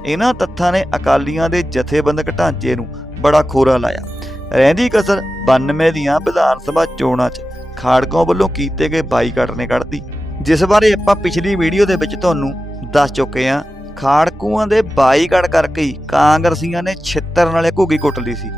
ਇਹਨਾਂ ਤੱਥਾਂ ਨੇ ਅਕਾਲੀਆਂ ਦੇ ਜਥੇਬੰਦਕ ਢਾਂਚੇ ਨੂੰ ਬੜਾ ਖੋਰਾ ਲਾਇਆ। ਰਹਿੰਦੀ ਕਸਰ 92 ਦੀਆਂ ਵਿਧਾਨ ਸਭਾ ਚੋਣਾਂ 'ਚ ਖਾੜਕੂਆਂ ਵੱਲੋਂ ਕੀਤੇ ਗਏ ਬਾਈਕਾਟ ਨੇ ਕੱਢਦੀ ਜਿਸ ਬਾਰੇ ਆਪਾਂ ਪਿਛਲੀ ਵੀਡੀਓ ਦੇ ਵਿੱਚ ਤੁਹਾਨੂੰ ਦੱਸ ਚੁੱਕੇ ਹਾਂ ਖਾੜਕੂਆਂ ਦੇ ਬਾਈਕਾਟ ਕਰਕੇ ਹੀ ਕਾਂਗਰਸੀਆਂ ਨੇ ਛਿੱਤਰ ਨਾਲੇ ਘੁੱਗੀ ਕੁੱਟ ਲਈ ਸੀ।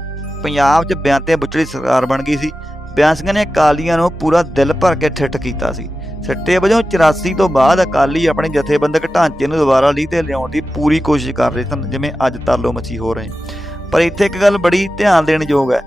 ਪੰਜਾਬ 'ਚ ਬਿਆੰਤੇ ਬੁੱਚੜੀ ਸਰਕਾਰ ਬਣ ਗਈ ਸੀ। ਬਿਆਨ ਨੇ ਅਕਾਲੀਆਂ ਨੂੰ ਪੂਰਾ ਦਿਲ ਭਰ ਕੇ ਠਿੱਠ ਕੀਤਾ ਸੀ। ਸਿੱਟੇ ਵਜੋਂ 84 ਤੋਂ ਬਾਅਦ ਅਕਾਲੀ ਆਪਣੇ ਜਥੇਬੰਦਕ ਢਾਂਚੇ ਨੂੰ ਦੁਬਾਰਾ ਲੀਹ ਤੇ ਲਿਆਉਣ ਦੀ ਪੂਰੀ ਕੋਸ਼ਿਸ਼ ਕਰ ਰਹੇ ਸਨ, ਜਿਵੇਂ ਅੱਜ ਤਾਲੋ ਮੱਛੀ ਹੋ ਰਹੇ ਪਰ ਇੱਥੇ ਇੱਕ ਗੱਲ ਬੜੀ ਧਿਆਨ ਦੇਣ ਯੋਗ ਹੈ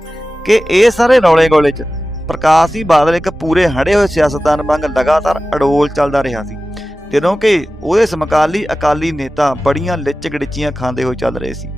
ਕਿ ਇਹ ਸਾਰੇ ਰੌਲੇ ਗੋਲੇ 'ਚ ਪ੍ਰਕਾਸ਼ ਸਿੰਘ ਬਾਦਲ ਇੱਕ ਪੂਰੇ ਹੜੇ ਹੋਏ ਸਿਆਸਤਦਾਨ ਵਾਂਗ ਲਗਾਤਾਰ ਅਡੋਲ ਚੱਲਦਾ ਰਿਹਾ ਸੀ। ਜਦੋਂ ਕਿ ਉਹਦੇ ਸਮਕਾਲੀ ਅਕਾਲੀ ਨੇਤਾ ਬੜੀਆਂ ਲਿੱਚ ਗੜਿੱਚੀਆਂ ਖਾਂਦੇ ਹੋਏ ਚੱਲ ਰਹੇ ਸੀ।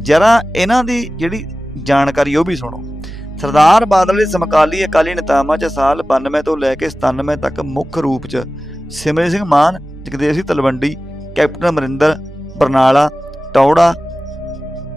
ਜਰਾ ਇਹਨਾਂ ਦੀ ਜਿਹੜੀ ਜਾਣਕਾਰੀ ਉਹ ਵੀ ਸੁਣੋ। ਸਰਦਾਰ ਬਾਦਲ ਦੇ ਸਮਕਾਲੀ ਅਕਾਲੀ ਨੇਤਾਵਾਂ 'ਚ ਸਾਲ 92 ਤੋਂ ਲੈ ਕੇ 97 ਤੱਕ ਮੁੱਖ ਰੂਪ 'ਚ ਸਿਮਰਨ ਸਿੰਘ ਮਾਨ, ਜਗਦੇਵ ਸਿੰਘ ਤਲਵੰਡੀ, ਕੈਪਟਨ ਅਮਰਿੰਦਰ, ਬਰਨਾਲਾ, ਟੌੜਾ,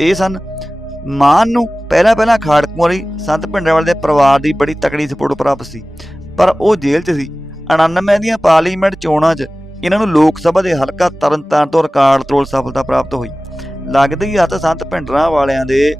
ਇਹ ਸਨ। ਮਾਨ ਨੂੰ ਪਹਿਲਾਂ ਪਹਿਲਾਂ ਖਾੜਕੂਆਂ ਲਈ ਸੰਤ ਭਿੰਡਰਾਂਵਾਲੇ ਦੇ ਪਰਿਵਾਰ ਦੀ ਬੜੀ ਤਕੜੀ ਸਪੋਰਟ ਪ੍ਰਾਪਤ ਸੀ। ਪਰ ਉਹ ਜੇਲ੍ਹ 'ਚ ਸੀ। 99 ਦੀਆਂ ਪਾਰਲੀਮੈਂਟ ਚੋਣਾਂ 'ਚ ਇਹਨਾਂ ਨੂੰ ਲੋਕ ਸਭਾ ਦੇ ਹਲਕਾ ਤਰਨਤਾਰਨ ਤੋਂ ਰਿਕਾਰਡ ਤੋੜ ਸਫਲਤਾ ਪ੍ਰਾਪਤ ਹੋਈ। ਲੱਗਦੀ ਹੀ ਹੱਥ ਸੰਤ ਭਿੰਡਰਾਂ ਵਾਲਿਆਂ ਦੇ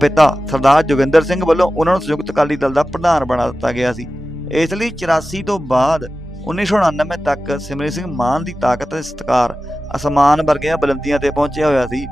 ਪਿਤਾ ਸਰਦਾਰ ਜੋਗਿੰਦਰ ਸਿੰਘ ਵੱਲੋਂ ਉਹਨਾਂ ਨੂੰ ਸੰਯੁਕਤ ਅਕਾਲੀ ਦਲ ਦਾ ਪ੍ਰਧਾਨ ਬਣਾ ਦਿੱਤਾ ਗਿਆ ਸੀ। ਇਸ ਲਈ 84 ਤੋਂ ਬਾਅਦ 1999 ਤੱਕ ਸਿਮਰਨ ਸਿੰਘ ਮਾਨ ਦੀ ਤਾਕਤ ਤੇ ਸਤਿਕਾਰ ਅਸਮਾਨ ਵਰਗੀਆਂ ਬੁਲੰਦੀਆਂ ਤੇ ਪਹੁੰਚਿਆ ਹੋਇਆ ਸੀ।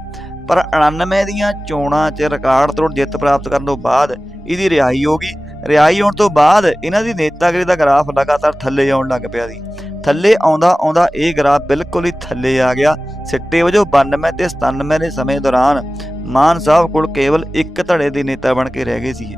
ਪਰ 99 ਦੀਆਂ ਚੋਣਾਂ 'ਚ ਰਿਕਾਰਡ ਤੋੜ ਜਿੱਤ ਪ੍ਰਾਪਤ ਕਰਨ ਤੋਂ ਬਾਅਦ ਇਹਦੀ ਰਿਹਾਈ ਹੋ ਗਈ। ਰਿਹਾਈ ਹੋਣ ਤੋਂ ਬਾਅਦ ਇਹਨਾਂ ਦੀ ਨੇਤਾਗਰੀ ਦਾ ਗ੍ਰਾਫ ਲਗਾਤਾਰ ਥੱਲੇ ਆਉਣ ਲੱਗ ਪਿਆ ਸੀ। ਥੱਲੇ ਆਉਂਦਾ ਆਉਂਦਾ ਇਹ ਗ੍ਰਾਫ ਬਿਲਕੁਲ ਹੀ ਥੱਲੇ ਆ ਗਿਆ। ਸਿੱਟੇ ਵਜੋਂ 92 ਤੇ 97 ਦੇ ਸਮੇਂ ਦੌਰਾਨ ਮਾਨ ਸਾਹਿਬ ਕੋਲ ਕੇਵਲ ਇੱਕ ਧੜੇ ਦੇ ਨੇਤਾ ਬਣ ਕੇ ਰਹਿ ਗਏ ਸੀ।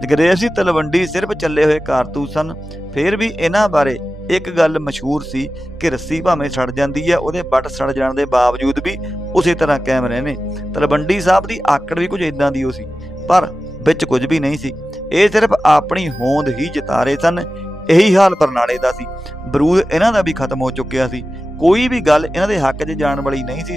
ਜਗਦੇਵ ਸਿੰਘ ਤਲਵੰਡੀ ਸਿਰਫ ਚੱਲੇ ਹੋਏ ਕਾਰਤੂਸ ਸਨ। ਫਿਰ ਵੀ ਇਹਨਾਂ ਬਾਰੇ ਇੱਕ ਗੱਲ ਮਸ਼ਹੂਰ ਸੀ ਕਿ ਰੱਸੀ ਭਾਵੇਂ ਸੜ ਜਾਂਦੀ ਹੈ, ਉਹਦੇ ਬੱਟ ਸੜ ਜਾਣ ਦੇ ਬਾਵਜੂਦ ਵੀ ਉਸੇ ਤਰ੍ਹਾਂ ਕਾਇਮ ਰਹੇ ਨੇ। ਤਲਵੰਡੀ ਸਾਹਿਬ ਦੀ ਆਕੜ ਵੀ ਕੁਝ ਇਦਾਂ ਦੀ ਉਹ ਸੀ, ਪਰ ਵਿੱਚ ਕੁਝ ਵੀ ਨਹੀਂ ਸੀ। ਇਹ ਸਿਰਫ ਆਪਣੀ ਹੋਂਦ ਹੀ ਜਿਤਾ ਰਹੇ ਸਨ। ਇਹੀ ਹਾਲ ਬਰਨਾਲੇ ਦਾ ਸੀ। ਬਰੂਦ ਇਹਨਾਂ ਦਾ ਵੀ ਖਤਮ ਹੋ ਚੁੱਕਿਆ ਸੀ। ਕੋਈ ਵੀ ਗੱਲ ਇਹਨਾਂ ਦੇ ਹੱਕ 'ਚ ਜਾਣ ਵਾਲੀ ਨਹੀਂ ਸੀ,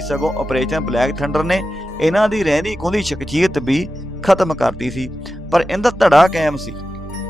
ਸਗੋਂ ਆਪਰੇਸ਼ਨ ਬਲੈਕ ਥੰਡਰ ਨੇ ਇਹਨਾਂ ਦੀ ਰਹਿੰਦੀ ਖੁੰਦੀ ਸ਼ਖਸੀਅਤ ਵੀ ਖਤਮ ਕਰਤੀ ਸੀ। ਪਰ ਇਹਦਾ ਧੜਾ ਕਾਇਮ ਸੀ।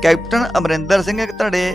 ਕੈਪਟਨ ਅਮਰਿੰਦਰ ਸਿੰਘ ਇੱਕ ਧੜੇ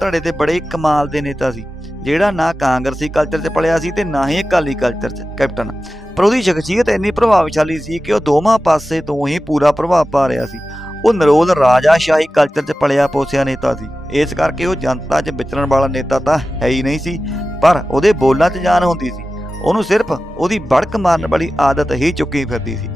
ਧੜੇ ਤੇ ਬੜੇ ਕਮਾਲ ਦੇ ਨੇਤਾ ਸੀ, ਜਿਹੜਾ ਨਾ ਕਾਂਗਰਸੀ ਕਲਚਰ 'ਚ ਪਲਿਆ ਸੀ ਤੇ ਨਾ ਹੀ ਅਕਾਲੀ ਕਲਚਰ 'ਚ, ਕੈਪਟਨ। ਪਰ ਉਹਦੀ ਸ਼ਖਸੀਅਤ ਇੰਨੀ ਪ੍ਰਭਾਵਸ਼ਾਲੀ ਸੀ ਕਿ ਉਹ ਦੋਵਾਂ ਪਾਸੇ ਤੋਂ ਹੀ ਪੂਰਾ ਪ੍ਰਭਾਵ ਪਾ ਰਿਹਾ ਸੀ। ਉਹ ਨਰੋਲ ਰਾਜਾਸ਼ਾਹੀ ਕਲਚਰ 'ਚ ਪਲਿਆ ਪੋਸਿਆ ਨੇਤਾ ਸੀ। ਇਸ ਕਰਕੇ ਉਹ ਜਨਤਾ 'ਚ ਵਿਚਰਨ ਵਾਲਾ ਨੇਤਾ ਤਾਂ ਹੈ ਹੀ ਨਹੀਂ ਸੀ, ਪਰ ਉਹਦੇ ਬੋਲਾਂ 'ਚ ਜਾਨ ਹੁੰਦੀ ਸੀ। ਉਹਨੂੰ ਸਿਰਫ ਉਹਦੀ ਬੜਕ ਮਾਰਨ ਵਾਲੀ ਆਦਤ ਹੀ ਚੁੱਕੀ ਫਿਰਦੀ ਸੀ।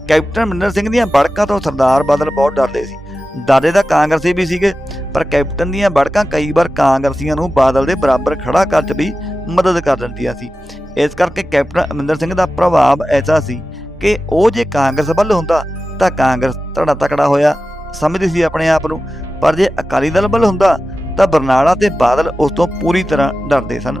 ਕੈਪਟਨ ਅਮਰਿੰਦਰ ਸਿੰਘ ਦੀਆਂ ਬੜਕਾਂ ਤੋਂ ਸਰਦਾਰ ਬਾਦਲ ਬਹੁਤ ਡਰਦੇ ਸੀ। ਡਰਦੇ ਤਾਂ ਕਾਂਗਰਸੀ ਵੀ ਸੀਗੇ, ਪਰ ਕੈਪਟਨ ਦੀਆਂ ਬੜਕਾਂ ਕਈ ਵਾਰ ਕਾਂਗਰਸੀਆਂ ਨੂੰ ਬਾਦਲ ਦੇ ਬਰਾਬਰ ਖੜਾ ਕਰਨ 'ਚ ਵੀ ਮਦਦ ਕਰ ਦਿੰਦੀਆਂ ਸੀ। ਇਸ ਕਰਕੇ ਕੈਪਟਨ ਅਮਰਿੰਦਰ ਸਿੰਘ ਦਾ ਪ੍ਰਭਾਵ ਐਸਾ ਸੀ ਕਿ ਉਹ ਜੇ ਕਾਂਗਰਸ ਵੱਲ ਹੁੰਦਾ ਤਾਂ ਕਾਂਗਰਸ ਧੜਾ ਤਕੜਾ ਹੋਇਆ, ਸਮਝਦੀ ਸੀ ਆਪਣੇ ਆਪ ਨੂੰ, ਪਰ ਜੇ ਅਕਾਲੀ ਦਲ ਵੱਲ ਹੁੰਦਾ, ਤਾਂ ਬਰਨਾਲਾ ਤੇ ਬਾਦਲ ਉਸ ਤੋਂ ਪੂਰੀ ਤਰ੍ਹਾਂ ਡਰਦੇ ਸਨ।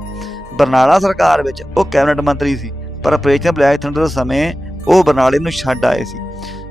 ਬਰਨਾਲਾ ਸਰਕਾਰ ਵਿੱਚ ਉਹ ਕੈਬਨਿਟ ਮੰਤਰੀ ਸੀ, ਪਰ ਆਪਰੇਸ਼ਨ ਬਲੈਕ ਥੰਡਰ ਸਮੇਂ ਉਹ ਬਰਨਾਲੇ ਨੂੰ ਛੱਡ ਆਏ ਸੀ।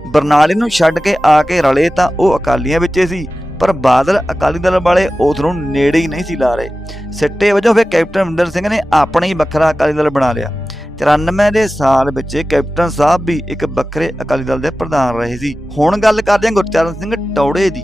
ਬਰਨਾਲੇ ਨੂੰ ਛੱਡ ਕੇ ਆ ਕੇ ਰਲੇ ਤਾਂ ਉਹ ਅਕਾਲੀਆਂ ਵਿੱਚ ਸੀ, ਪਰ ਬਾਦਲ ਅਕਾਲੀ ਦਲ ਵਾਲੇ ਉਸ ਨੂੰ ਨੇੜੇ ਹੀ ਨਹੀਂ ਸੀ ਲਾ ਰਹੇ। ਸਿੱਟੇ ਵਜੋਂ ਫਿਰ ਕੈਪਟਨ ਅਮਰਿੰਦਰ ਸਿੰਘ ਨੇ ਆਪਣਾ ਹੀ ਵੱਖਰਾ ਅਕਾਲੀ ਦਲ ਬਣਾ ਲਿਆ। 94 ਦੇ ਸਾਲ ਵਿੱਚ ਕੈਪਟਨ ਸਾਹਿਬ ਵੀ ਇੱਕ ਵੱਖਰੇ ਅਕਾਲੀ ਦਲ ਦੇ ਪ੍ਰਧਾਨ ਰਹੇ ਸੀ। ਹੁਣ ਗੱਲ ਕਰਦੇ ਹਾਂ ਗੁਰਚਰਨ ਸਿੰਘ ਟੌੜੇ ਦੀ।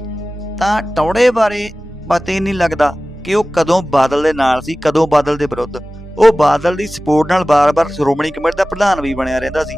ਤਾਂ ਟੌੜੇ ਬਾਰੇ ਪਤਾ ਹੀ ਨਹੀਂ ਲੱਗਦਾ ਕਿ ਉਹ ਕਦੋਂ ਬਾਦਲ ਦੇ ਨਾਲ ਸੀ, ਕਦੋਂ ਬਾਦਲ ਦੇ ਵਿਰੁੱਧ। ਉਹ ਬਾਦਲ ਦੀ ਸਪੋਰਟ ਨਾਲ ਬਾਰ-ਬਾਰ ਸ਼੍ਰੋਮਣੀ ਕਮੇਟੀ ਦਾ ਪ੍ਰਧਾਨ ਵੀ ਬਣਿਆ ਰਹਿੰਦਾ ਸੀ।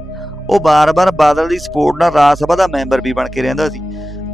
ਉਹ ਬਾਰ-ਬਾਰ ਬਾਦਲ ਦੀ ਸਪੋਰਟ ਨਾਲ ਰਾਜ ਸਭਾ ਦਾ ਮੈਂਬਰ ਵੀ ਬਣ ਕੇ ਰਹਿੰਦਾ ਸੀ।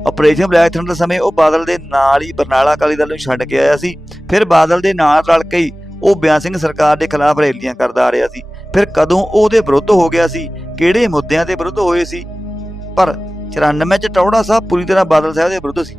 ਆਪਰੇਸ਼ਨ ਬਲੈਕ ਥੰਡਰ ਸਮੇਂ ਉਹ ਬਾਦਲ ਦੇ ਨਾਲ ਹੀ ਬਰਨਾਲਾ ਅਕਾਲੀ ਦਲ ਨੂੰ ਛੱਡ ਕੇ ਆਇਆ ਸੀ। ਫਿਰ ਬਾਦਲ ਦੇ ਨਾਲ ਰਲ ਕੇ ਹੀ ਉਹ ਬਿਆਨ ਸਿੰਘ ਸਰਕਾਰ ਦੇ ਖਿਲਾਫ ਰੈਲੀਆਂ ਕਰਦਾ ਆ ਰਿਹਾ ਸੀ। ਫਿਰ ਕਦੋਂ ਉਹਦੇ ਵਿਰੁੱਧ ਹੋ ਗਿਆ ਸੀ? ਕਿਹੜੇ ਮੁੱਦਿਆਂ ਦੇ ਵਿਰੁੱਧ ਹੋਏ ਸੀ? ਪਰ 94 ਚ ਟੌੜਾ ਸਾਹਿਬ ਪੂਰੀ ਤਰ੍ਹਾਂ ਬਾਦਲ ਸਾਹਿਬ ਦੇ ਵਿਰੁੱਧ ਸੀ।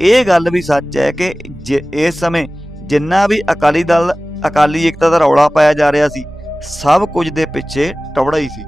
ਇਹ ਗੱਲ ਵੀ ਸੱਚ ਹੈ ਕਿ ਜੇ ਇਸ ਸਮੇਂ ਜਿੰਨਾ ਵੀ ਅਕਾਲੀ ਦਲ, ਅਕਾਲੀ ਏਕਤਾ ਦਾ ਰੌਲਾ ਪਾਇਆ ਜਾ ਰਿਹਾ ਸੀ, ਸਭ ਕੁਝ ਦੇ ਪਿੱਛੇ ਟੌੜਾ ਹੀ ਸੀ।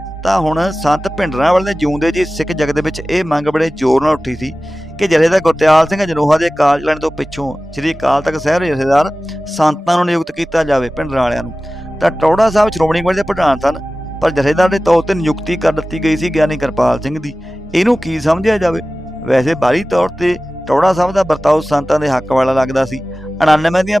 ਤਾਂ ਹੁਣ ਸੰਤ ਭਿੰਡਰਾਂ ਵਾਲੇ ਦੇ ਜਿਉਂਦੇ ਜੀ, ਸਿੱਖ ਜਗਤ ਦੇ ਵਿੱਚ ਇਹ ਮੰਗ ਬੜੇ ਜ਼ੋਰ ਨਾਲ ਉੱਠੀ ਸੀ ਕਿ ਜਥੇਦਾਰ ਗੁਰਤਿਆਲ ਸਿੰਘ ਜਨੋਹਾ ਦੇ ਕਾਲ ਲੈਣ ਤੋਂ ਪਿੱਛੋਂ ਸ੍ਰੀ ਅਕਾਲ ਤਖਤ ਸਾਹਿਬ ਜਥੇਦਾਰ ਸੰਤਾਂ ਨੂੰ ਨਿਯੁਕਤ ਕੀਤਾ ਜਾਵੇ ਭਿੰਡਰਾਂ ਵਾਲਿਆਂ ਨੂੰ। ਤਾਂ ਟੌੜਾ ਸਾਹਿਬ ਸ਼੍ਰੋਮਣੀ ਕਮੇਟੀ ਦੇ ਪ੍ਰਧਾਨ ਸਨ, ਪਰ ਜਥੇਦਾਰ ਦੇ ਤੌਰ ਤੇ ਨਿਯੁਕਤੀ ਕਰ ਦਿੱਤੀ ਗਈ ਸੀ ਗਿਆਨੀ ਕਿਰਪਾਲ ਸਿੰਘ ਦੀ। ਇਹਨੂੰ ਕੀ ਸਮਝਿਆ ਜਾਵੇ? ਵੈਸੇ ਬਾਹਰੀ ਤੌਰ ਤੇ ਟੌੜਾ ਸਾਹਿਬ ਦਾ ਵਰਤਾਓ ਸੰਤਾਂ ਦੇ ਹੱਕ ਵਾਲਾ ਲੱਗਦਾ ਸੀ। 99 ਦੀਆਂ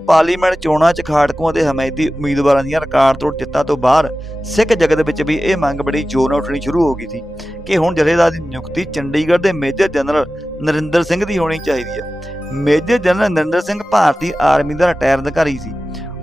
ਪਾਰਲੀਮੈਂਟ ਚੋਣਾਂ 'ਚ ਖਾੜਕੂਆਂ ਅਤੇ ਹਮਾਇਤੀ ਉਮੀਦਵਾਰਾਂ ਦੀਆਂ ਰਿਕਾਰਡ ਤੋੜ ਜਿੱਤਾਂ ਤੋਂ ਬਾਅਦ ਸਿੱਖ ਜਗਤ ਵਿੱਚ ਵੀ ਇਹ ਮੰਗ ਬੜੀ ਜ਼ੋਰ ਨਾਲ ਉੱਠਣੀ ਸ਼ੁਰੂ ਹੋ ਗਈ ਸੀ ਕਿ ਹੁਣ ਜਥੇਦਾਰ ਦੀ ਨਿਯੁਕਤੀ ਚੰਡੀਗੜ੍ਹ ਦੇ ਮੇਜਰ ਜਨਰਲ ਨਰਿੰਦਰ ਸਿੰਘ ਦੀ ਹੋਣੀ ਚਾਹੀਦੀ ਹੈ। ਮੇਜਰ ਜਨਰਲ ਨਰਿੰਦਰ ਸਿੰਘ ਭਾਰਤੀ ਆਰਮੀ ਦਾ ਰਿਟਾਇਰ ਅਧਿਕਾਰੀ ਸੀ।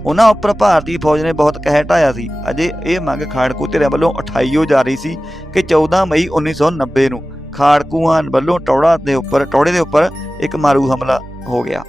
ਉਹਨਾਂ ਉੱਪਰ ਭਾਰਤੀ ਫੌਜ ਨੇ ਬਹੁਤ ਕਹਿ ਢਾਇਆ ਸੀ। ਅਜੇ ਇਹ ਮੰਗ ਖਾੜਕੂ ਧਿਰਾਂ ਵੱਲੋਂ ਉਠਾਈ ਹੋ ਜਾ ਰਹੀ ਸੀ ਕਿ 14 ਮਈ 1990 ਨੂੰ ਖਾੜਕੂਆਂ ਵੱਲੋਂ ਟੌੜਾ ਦੇ ਉੱਪਰ, ਟੌੜੇ ਦੇ ਉੱਪਰ ਇੱਕ ਮਾਰੂ ਹਮਲਾ ਹੋ ਗਿਆ।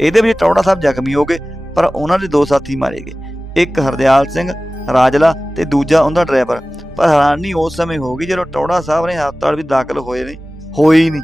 ਇਹਦੇ ਵਿੱਚ ਟੌੜਾ ਸਾਹਿਬ ਜ਼ਖਮੀ ਹੋ ਗਏ, ਪਰ ਉਹਨਾਂ ਦੇ ਦੋ ਸਾਥੀ ਮਾਰੇ ਗਏ। ਇੱਕ ਹਰਦਿਆਲ ਸਿੰਘ ਰਾਜਲਾ ਤੇ ਦੂਜਾ ਉਹਦਾ ਡਰਾਈਵਰ। ਪਰ ਹੈਰਾਨੀ ਉਸ ਸਮੇਂ ਹੋ ਗਈ ਜਦੋਂ ਟੌੜਾ ਸਾਹਿਬ ਨੇ ਹਸਪਤਾਲ ਵਿੱਚ ਦਾਖਲ ਹੋਏ ਨੇ ਹੋਏ ਨਹੀਂ।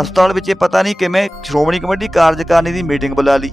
ਹਸਪਤਾਲ ਵਿੱਚ ਇਹ ਪਤਾ ਨਹੀਂ ਕਿਵੇਂ ਸ਼੍ਰੋਮਣੀ ਕਮੇਟੀ ਕਾਰਜਕਾਰਨੀ ਦੀ ਮੀਟਿੰਗ ਬੁਲਾ ਲਈ।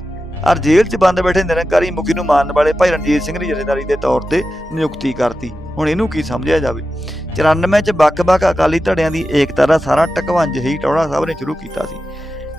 ਔਰ ਜੇਲ੍ਹ 'ਚ ਬੰਦ ਬੈਠੇ ਨਿਰੰਕਾਰੀ ਮੁਖੀ ਨੂੰ ਮਾਰਨ ਵਾਲੇ ਭਾਈ ਰਣਜੀਤ ਸਿੰਘ ਦੀ ਜਥੇਦਾਰੀ ਦੇ ਤੌਰ ਤੇ ਨਿਯੁਕਤੀ ਕਰਤੀ। ਹੁਣ ਇਹਨੂੰ ਕੀ ਸਮਝਿਆ ਜਾਵੇ? 94 ਚ ਵੱਖ-ਵੱਖ ਅਕਾਲੀ ਧੜਿਆਂ ਦੀ ਏਕਤਾ ਦਾ ਸਾਰਾ ਟਕਵੰਜ ਹੀ ਟੌੜਾ ਸਾਹਿਬ ਨੇ ਸ਼ੁਰੂ ਕੀਤਾ ਸੀ।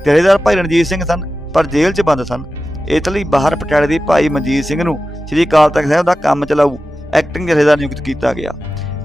ਜਥੇਦਾਰ ਭਾਈ ਰਣਜੀਤ ਸਿੰਘ ਸਨ, ਪਰ ਜੇਲ੍ਹ 'ਚ ਬੰਦ ਸਨ। ਇਸ ਲਈ ਬਾਹਰ ਪਟਿਆਲੇ ਦੇ ਭਾਈ ਮਨਜੀਤ ਸਿੰਘ ਨੂੰ ਸ੍ਰੀ ਅਕਾਲ ਤਖਤ ਸਾਹਿਬ ਦਾ ਕੰਮ ਚਲਾਊ ਐਕਟਿੰਗ ਜਥੇਦਾਰ ਨਿਯੁਕਤ ਕੀਤਾ ਗਿਆ।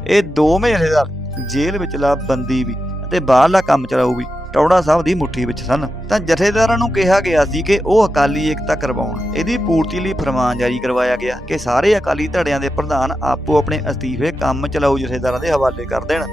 ਇਹ ਦੋਵੇਂ ਜਥੇਦਾਰ ਜੇਲ੍ਹ ਵਿਚਲਾ ਬੰਦੀ ਵੀ ਅਤੇ ਬਾਹਰਲਾ ਕੰਮ ਚਲਾਊ ਵੀ ਟੌੜਾ ਸਾਹਿਬ ਦੀ ਮੁੱਠੀ ਵਿੱਚ ਸਨ। ਤਾਂ ਜਥੇਦਾਰਾਂ ਨੂੰ ਕਿਹਾ ਗਿਆ ਸੀ ਕਿ ਉਹ ਅਕਾਲੀ ਏਕਤਾ ਕਰਵਾਉਣ। ਇਹਦੀ ਪੂਰਤੀ ਲਈ ਫਰਮਾਨ ਜਾਰੀ ਕਰਵਾਇਆ ਗਿਆ ਕਿ ਸਾਰੇ ਅਕਾਲੀ ਧੜਿਆਂ ਦੇ ਪ੍ਰਧਾਨ ਆਪੋ ਆਪਣੇ ਅਸਤੀਫੇ ਕੰਮ ਚਲਾਊ ਜਥੇਦਾਰਾਂ ਦੇ ਹਵਾਲੇ ਕਰ ਦੇਣ।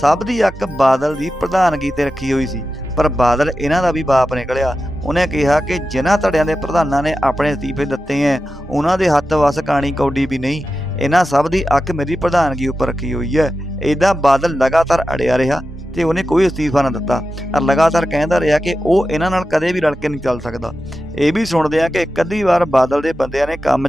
ਸਭ ਦੀ ਅੱਖ ਬਾਦਲ ਦੀ ਪ੍ਰਧਾਨਗੀ ਤੇ ਰੱਖੀ ਹੋਈ ਸੀ। ਪਰ ਬਾਦਲ ਇਹਨਾਂ ਦਾ ਵੀ ਬਾਪ ਨਿਕਲਿਆ। ਉਹਨੇ ਕਿਹਾ ਕਿ ਜਿਨ੍ਹਾਂ ਧੜਿਆਂ ਦੇ ਪ੍ਰਧਾਨਾਂ ਨੇ ਆਪਣੇ ਅਸਤੀਫੇ ਦਿੱਤੇ ਐ, ਉਹਨਾਂ ਦੇ ਹੱਥ ਵਸ ਕਾਣੀ ਕੌਡੀ ਵੀ ਨਹੀਂ। ਇਹਨਾਂ ਸਭ ਦੀ ਅੱਖ ਮੇਰੀ ਪ੍ਰਧਾਨਗੀ ਉੱਪਰ ਰੱਖੀ ਹੋਈ ਹੈ ਇਦਾਂ ਬਾਦਲ ਲਗਾਤਾਰ ਅੜਿਆ ਰਿਹਾ। ਤੇ ਉਹਨੇ ਕੋਈ ਅਸਤੀਫਾ ਨਾ ਦਿੱਤਾ। ਔਰ ਲਗਾਤਾਰ ਕਹਿੰਦਾ ਰਿਹਾ ਕਿ ਉਹ ਇਹਨਾਂ ਨਾਲ ਕਦੇ ਵੀ ਰਲ ਕੇ ਨਹੀਂ ਚੱਲ ਸਕਦਾ। ਇਹ ਵੀ ਸੁਣਦੇ ਆ ਕਿ ਇੱਕ ਅੱਧੀ ਵਾਰ ਬਾਦਲ ਦੇ ਬੰਦਿਆਂ ਨੇ ਕੰਮ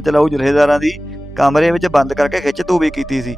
ਚਲਾਊ ਜਥੇਦਾਰਾਂ ਦੀ ਕਮਰੇ ਵਿੱਚ ਬੰਦ ਕਰਕੇ ਖਿੱਚ ਧੂ ਵੀ ਕੀਤੀ ਸੀ।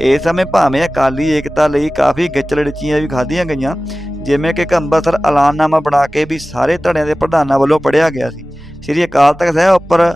ਇਸ ਸਮੇਂ ਭਾਵੇਂ ਅਕਾਲੀ ਏਕਤਾ ਲਈ ਕਾਫੀ ਗਿੱਚਲੜਚੀਆਂ ਵੀ ਖਾਧੀਆਂ ਗਈਆਂ, ਜਿਵੇਂ ਕਿ ਇੱਕ ਅੰਮ੍ਰਿਤਸਰ ਐਲਾਨਨਾਮਾ ਬਣਾ ਕੇ ਵੀ ਸਾਰੇ ਧੜਿਆਂ ਦੇ ਪ੍ਰਧਾਨਾਂ ਵੱਲੋਂ ਪੜਿਆ ਗਿਆ ਸੀ। ਸ੍ਰੀ ਅਕਾਲ ਤਖਤ ਸਾਹਿਬ ਉੱਪਰ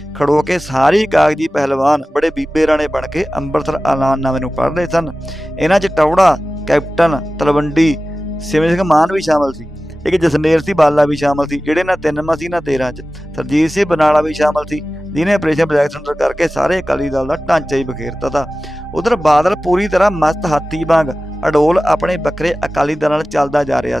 ਖੜੋ ਕੇ ਸਾਰੀ ਕਾਗਜ਼ੀ ਪਹਿਲਵਾਨ ਬੜੇ ਬੀਬੇ ਰਾਣੇ ਬਣ ਕੇ ਅੰਮ੍ਰਿਤਸਰ ਐਲਾਨਨਾਮੇ ਨੂੰ ਪੜ੍ਹ ਰਹੇ ਸਨ। ਇਹਨਾਂ 'ਚ ਟੌੜਾ ਕੈਪਟਨ ਤਲਵੰਡੀ ਸਿਮਰਨ ਸਿੰਘ ਮਾਨ ਵੀ ਸ਼ਾਮਲ ਸੀ, ਇੱਕ ਜਸਨੇਰ ਸੀ, ਬਾਲਾ ਵੀ ਸ਼ਾਮਲ ਸੀ, ਜਿਹੜੇ ਨਾ 3 ਸੀ ਨਾ 13 ਚ, ਸਰਜੀਤ ਸਿੰਘ ਬਨਾਲਾ ਵੀ ਸ਼ਾਮਲ ਸੀ, ਜਿਹਨੇ ਆਪਰੇਸ਼ਨ ਬਲੈਕ ਸੈਂਟਰ ਕਰਕੇ ਸਾਰੇ ਅਕਾਲੀ ਦਲ ਦਾ ਢਾਂਚਾ ਹੀ ਬਖੇਰਤਾ ਤਾ। ਉਧਰ ਬਾਦਲ ਪੂਰੀ ਤਰ੍ਹਾਂ ਮਸਤ ਹਾਥੀ ਵਾਂਗ ਅਡੋਲ ਆਪਣੇ ਵੱਖਰੇ ਅਕਾਲੀ ਦਲ ਨਾਲ ਚੱਲਦਾ ਜਾ ਰਿਹਾ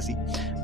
ਸੀ।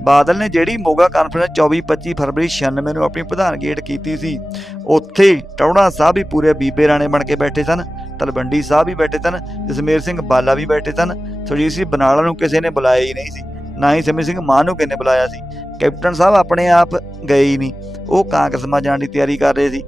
ਬਾਦਲ ਨੇ ਜਿਹੜੀ ਮੋਗਾ ਕਾਨਫਰੰਸ 24-25 ਫਰਵਰੀ 96 ਨੂੰ ਆਪਣੀ ਪ੍ਰਧਾਨਗੀ ਹੇਠ ਕੀਤੀ ਸੀ, ਉੱਥੇ ਟੌੜਾ ਸਾਹਿਬ ਵੀ ਪੂਰੇ ਬੀਬੇ ਰਾਣੇ ਬਣ ਕੇ ਬੈਠੇ ਸਨ, ਤਲਵੰਡੀ ਸਾਹਿਬ ਵੀ ਬੈਠੇ ਸਨ ਜਸਮੇਰ ਸਿੰਘ ਬਾਲਾ ਵੀ ਬੈਠੇ ਸਨ ਸੁਰਜੀਤ ਸਿੰਘ ਬਨਾਲਾ ਨੂੰ ਕਿਸੇ ਨੇ ਬੁਲਾਇਆ ਹੀ ਨਹੀਂ ਸੀ, ਨਾ ਹੀ ਸਿਮਰ ਸਿੰਘ ਮਾਨ ਨੂੰ ਕਿਨੇ ਬੁਲਾਇਆ ਸੀ। ਕੈਪਟਨ ਸਾਹਿਬ ਆਪਣੇ ਆਪ ਗਏ ਹੀ ਨਹੀਂ, ਉਹ ਕਾਂਗਰਸ ਮਾ ਜਾਣ ਦੀ ਤਿਆਰੀ ਕਰ ਰਹੇ ਸੀ।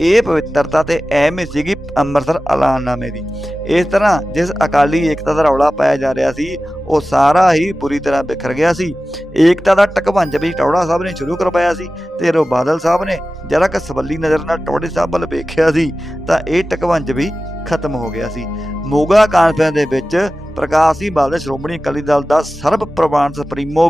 ਇਹ ਪਵਿੱਤਰਤਾ ਤੇ ਅਹਿਮੀਅਤ ਸੀਗੀ ਅੰਮ੍ਰਿਤਸਰ ਐਲਾਨਨਾਮੇ ਦੀ। ਇਸ ਤਰ੍ਹਾਂ ਜਿਸ ਅਕਾਲੀ ਏਕਤਾ ਦਾ ਰੌਲਾ ਪਾਇਆ ਜਾ ਰਿਹਾ ਸੀ, ਉਹ ਸਾਰਾ ਹੀ ਬੁਰੀ ਤਰ੍ਹਾਂ ਬਿਖਰ ਗਿਆ ਸੀ। ਏਕਤਾ ਦਾ ਟਕਵੰਜ ਵੀ ਟੌੜਾ ਸਾਹਿਬ ਨੇ ਸ਼ੁਰੂ ਕਰਵਾਇਆ ਸੀ ਤੇ ਰੋ ਬਾਦਲ ਸਾਹਿਬ ਨੇ ਜਰਾ ਕਿ ਸਵੱਲੀ ਨਜ਼ਰ ਨਾਲ ਟੌੜੇ ਸਾਹਿਬ ਵੱਲ ਵੇਖਿਆ ਸੀ, ਤਾਂ ਇਹ ਟਕਵੰਜ ਵੀ ਖਤਮ ਹੋ ਗਿਆ ਸੀ। ਮੋਗਾ ਕਾਨਫਰੰਸ ਦੇ ਵਿੱਚ ਪ੍ਰਕਾਸ਼ ਸਿੰਘ ਬਾਦਲ ਸ਼੍ਰੋਮਣੀ ਅਕਾਲੀ ਦਲ ਦਾ ਸਰਬ ਪ੍ਰਵਾਨ ਸੁਪਰੀਮੋ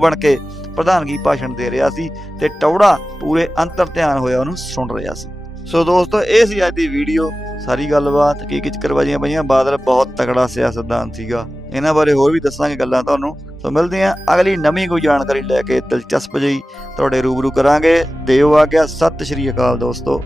ਬਣ ਕੇ ਪ੍ਰਧਾਨਗੀ ਭਾਸ਼ਣ ਦੇ ਰਿਹਾ ਸੀ ਤੇ ਟੌੜਾ ਪੂਰੇ ਅੰਤਰ ਧਿਆਨ ਹੋਇਆ ਉਹਨੂੰ ਸੁਣ ਰਿਹਾ ਸੀ। ਸੋ ਦੋਸਤੋ, ਇਹ ਸੀ ਅੱਜ ਦੀ ਵੀਡੀਓ। ਸਾਰੀ ਗੱਲਬਾਤ ਕੀ ਕੀ ਕਰਵਾਈਆਂ ਪਈਆਂ, ਬਾਦਲ ਬਹੁਤ ਤਕੜਾ ਸਿਆਸਤਦਾਨ ਸੀਗਾ। ਇਹਨਾਂ ਬਾਰੇ ਹੋਰ ਵੀ ਦੱਸਾਂਗੇ ਗੱਲਾਂ ਤੁਹਾਨੂੰ। ਸੋ ਮਿਲਦੇ ਹਾਂ ਅਗਲੀ ਨਵੀਂ ਕੋਈ ਜਾਣਕਾਰੀ ਲੈ ਕੇ, ਦਿਲਚਸਪ ਜਿਹੀ ਤੁਹਾਡੇ ਰੂਬਰੂ ਕਰਾਂਗੇ। ਦਿਓ ਆ ਗਿਆ, ਸਤਿ ਸ਼੍ਰੀ ਅਕਾਲ ਦੋਸਤੋ।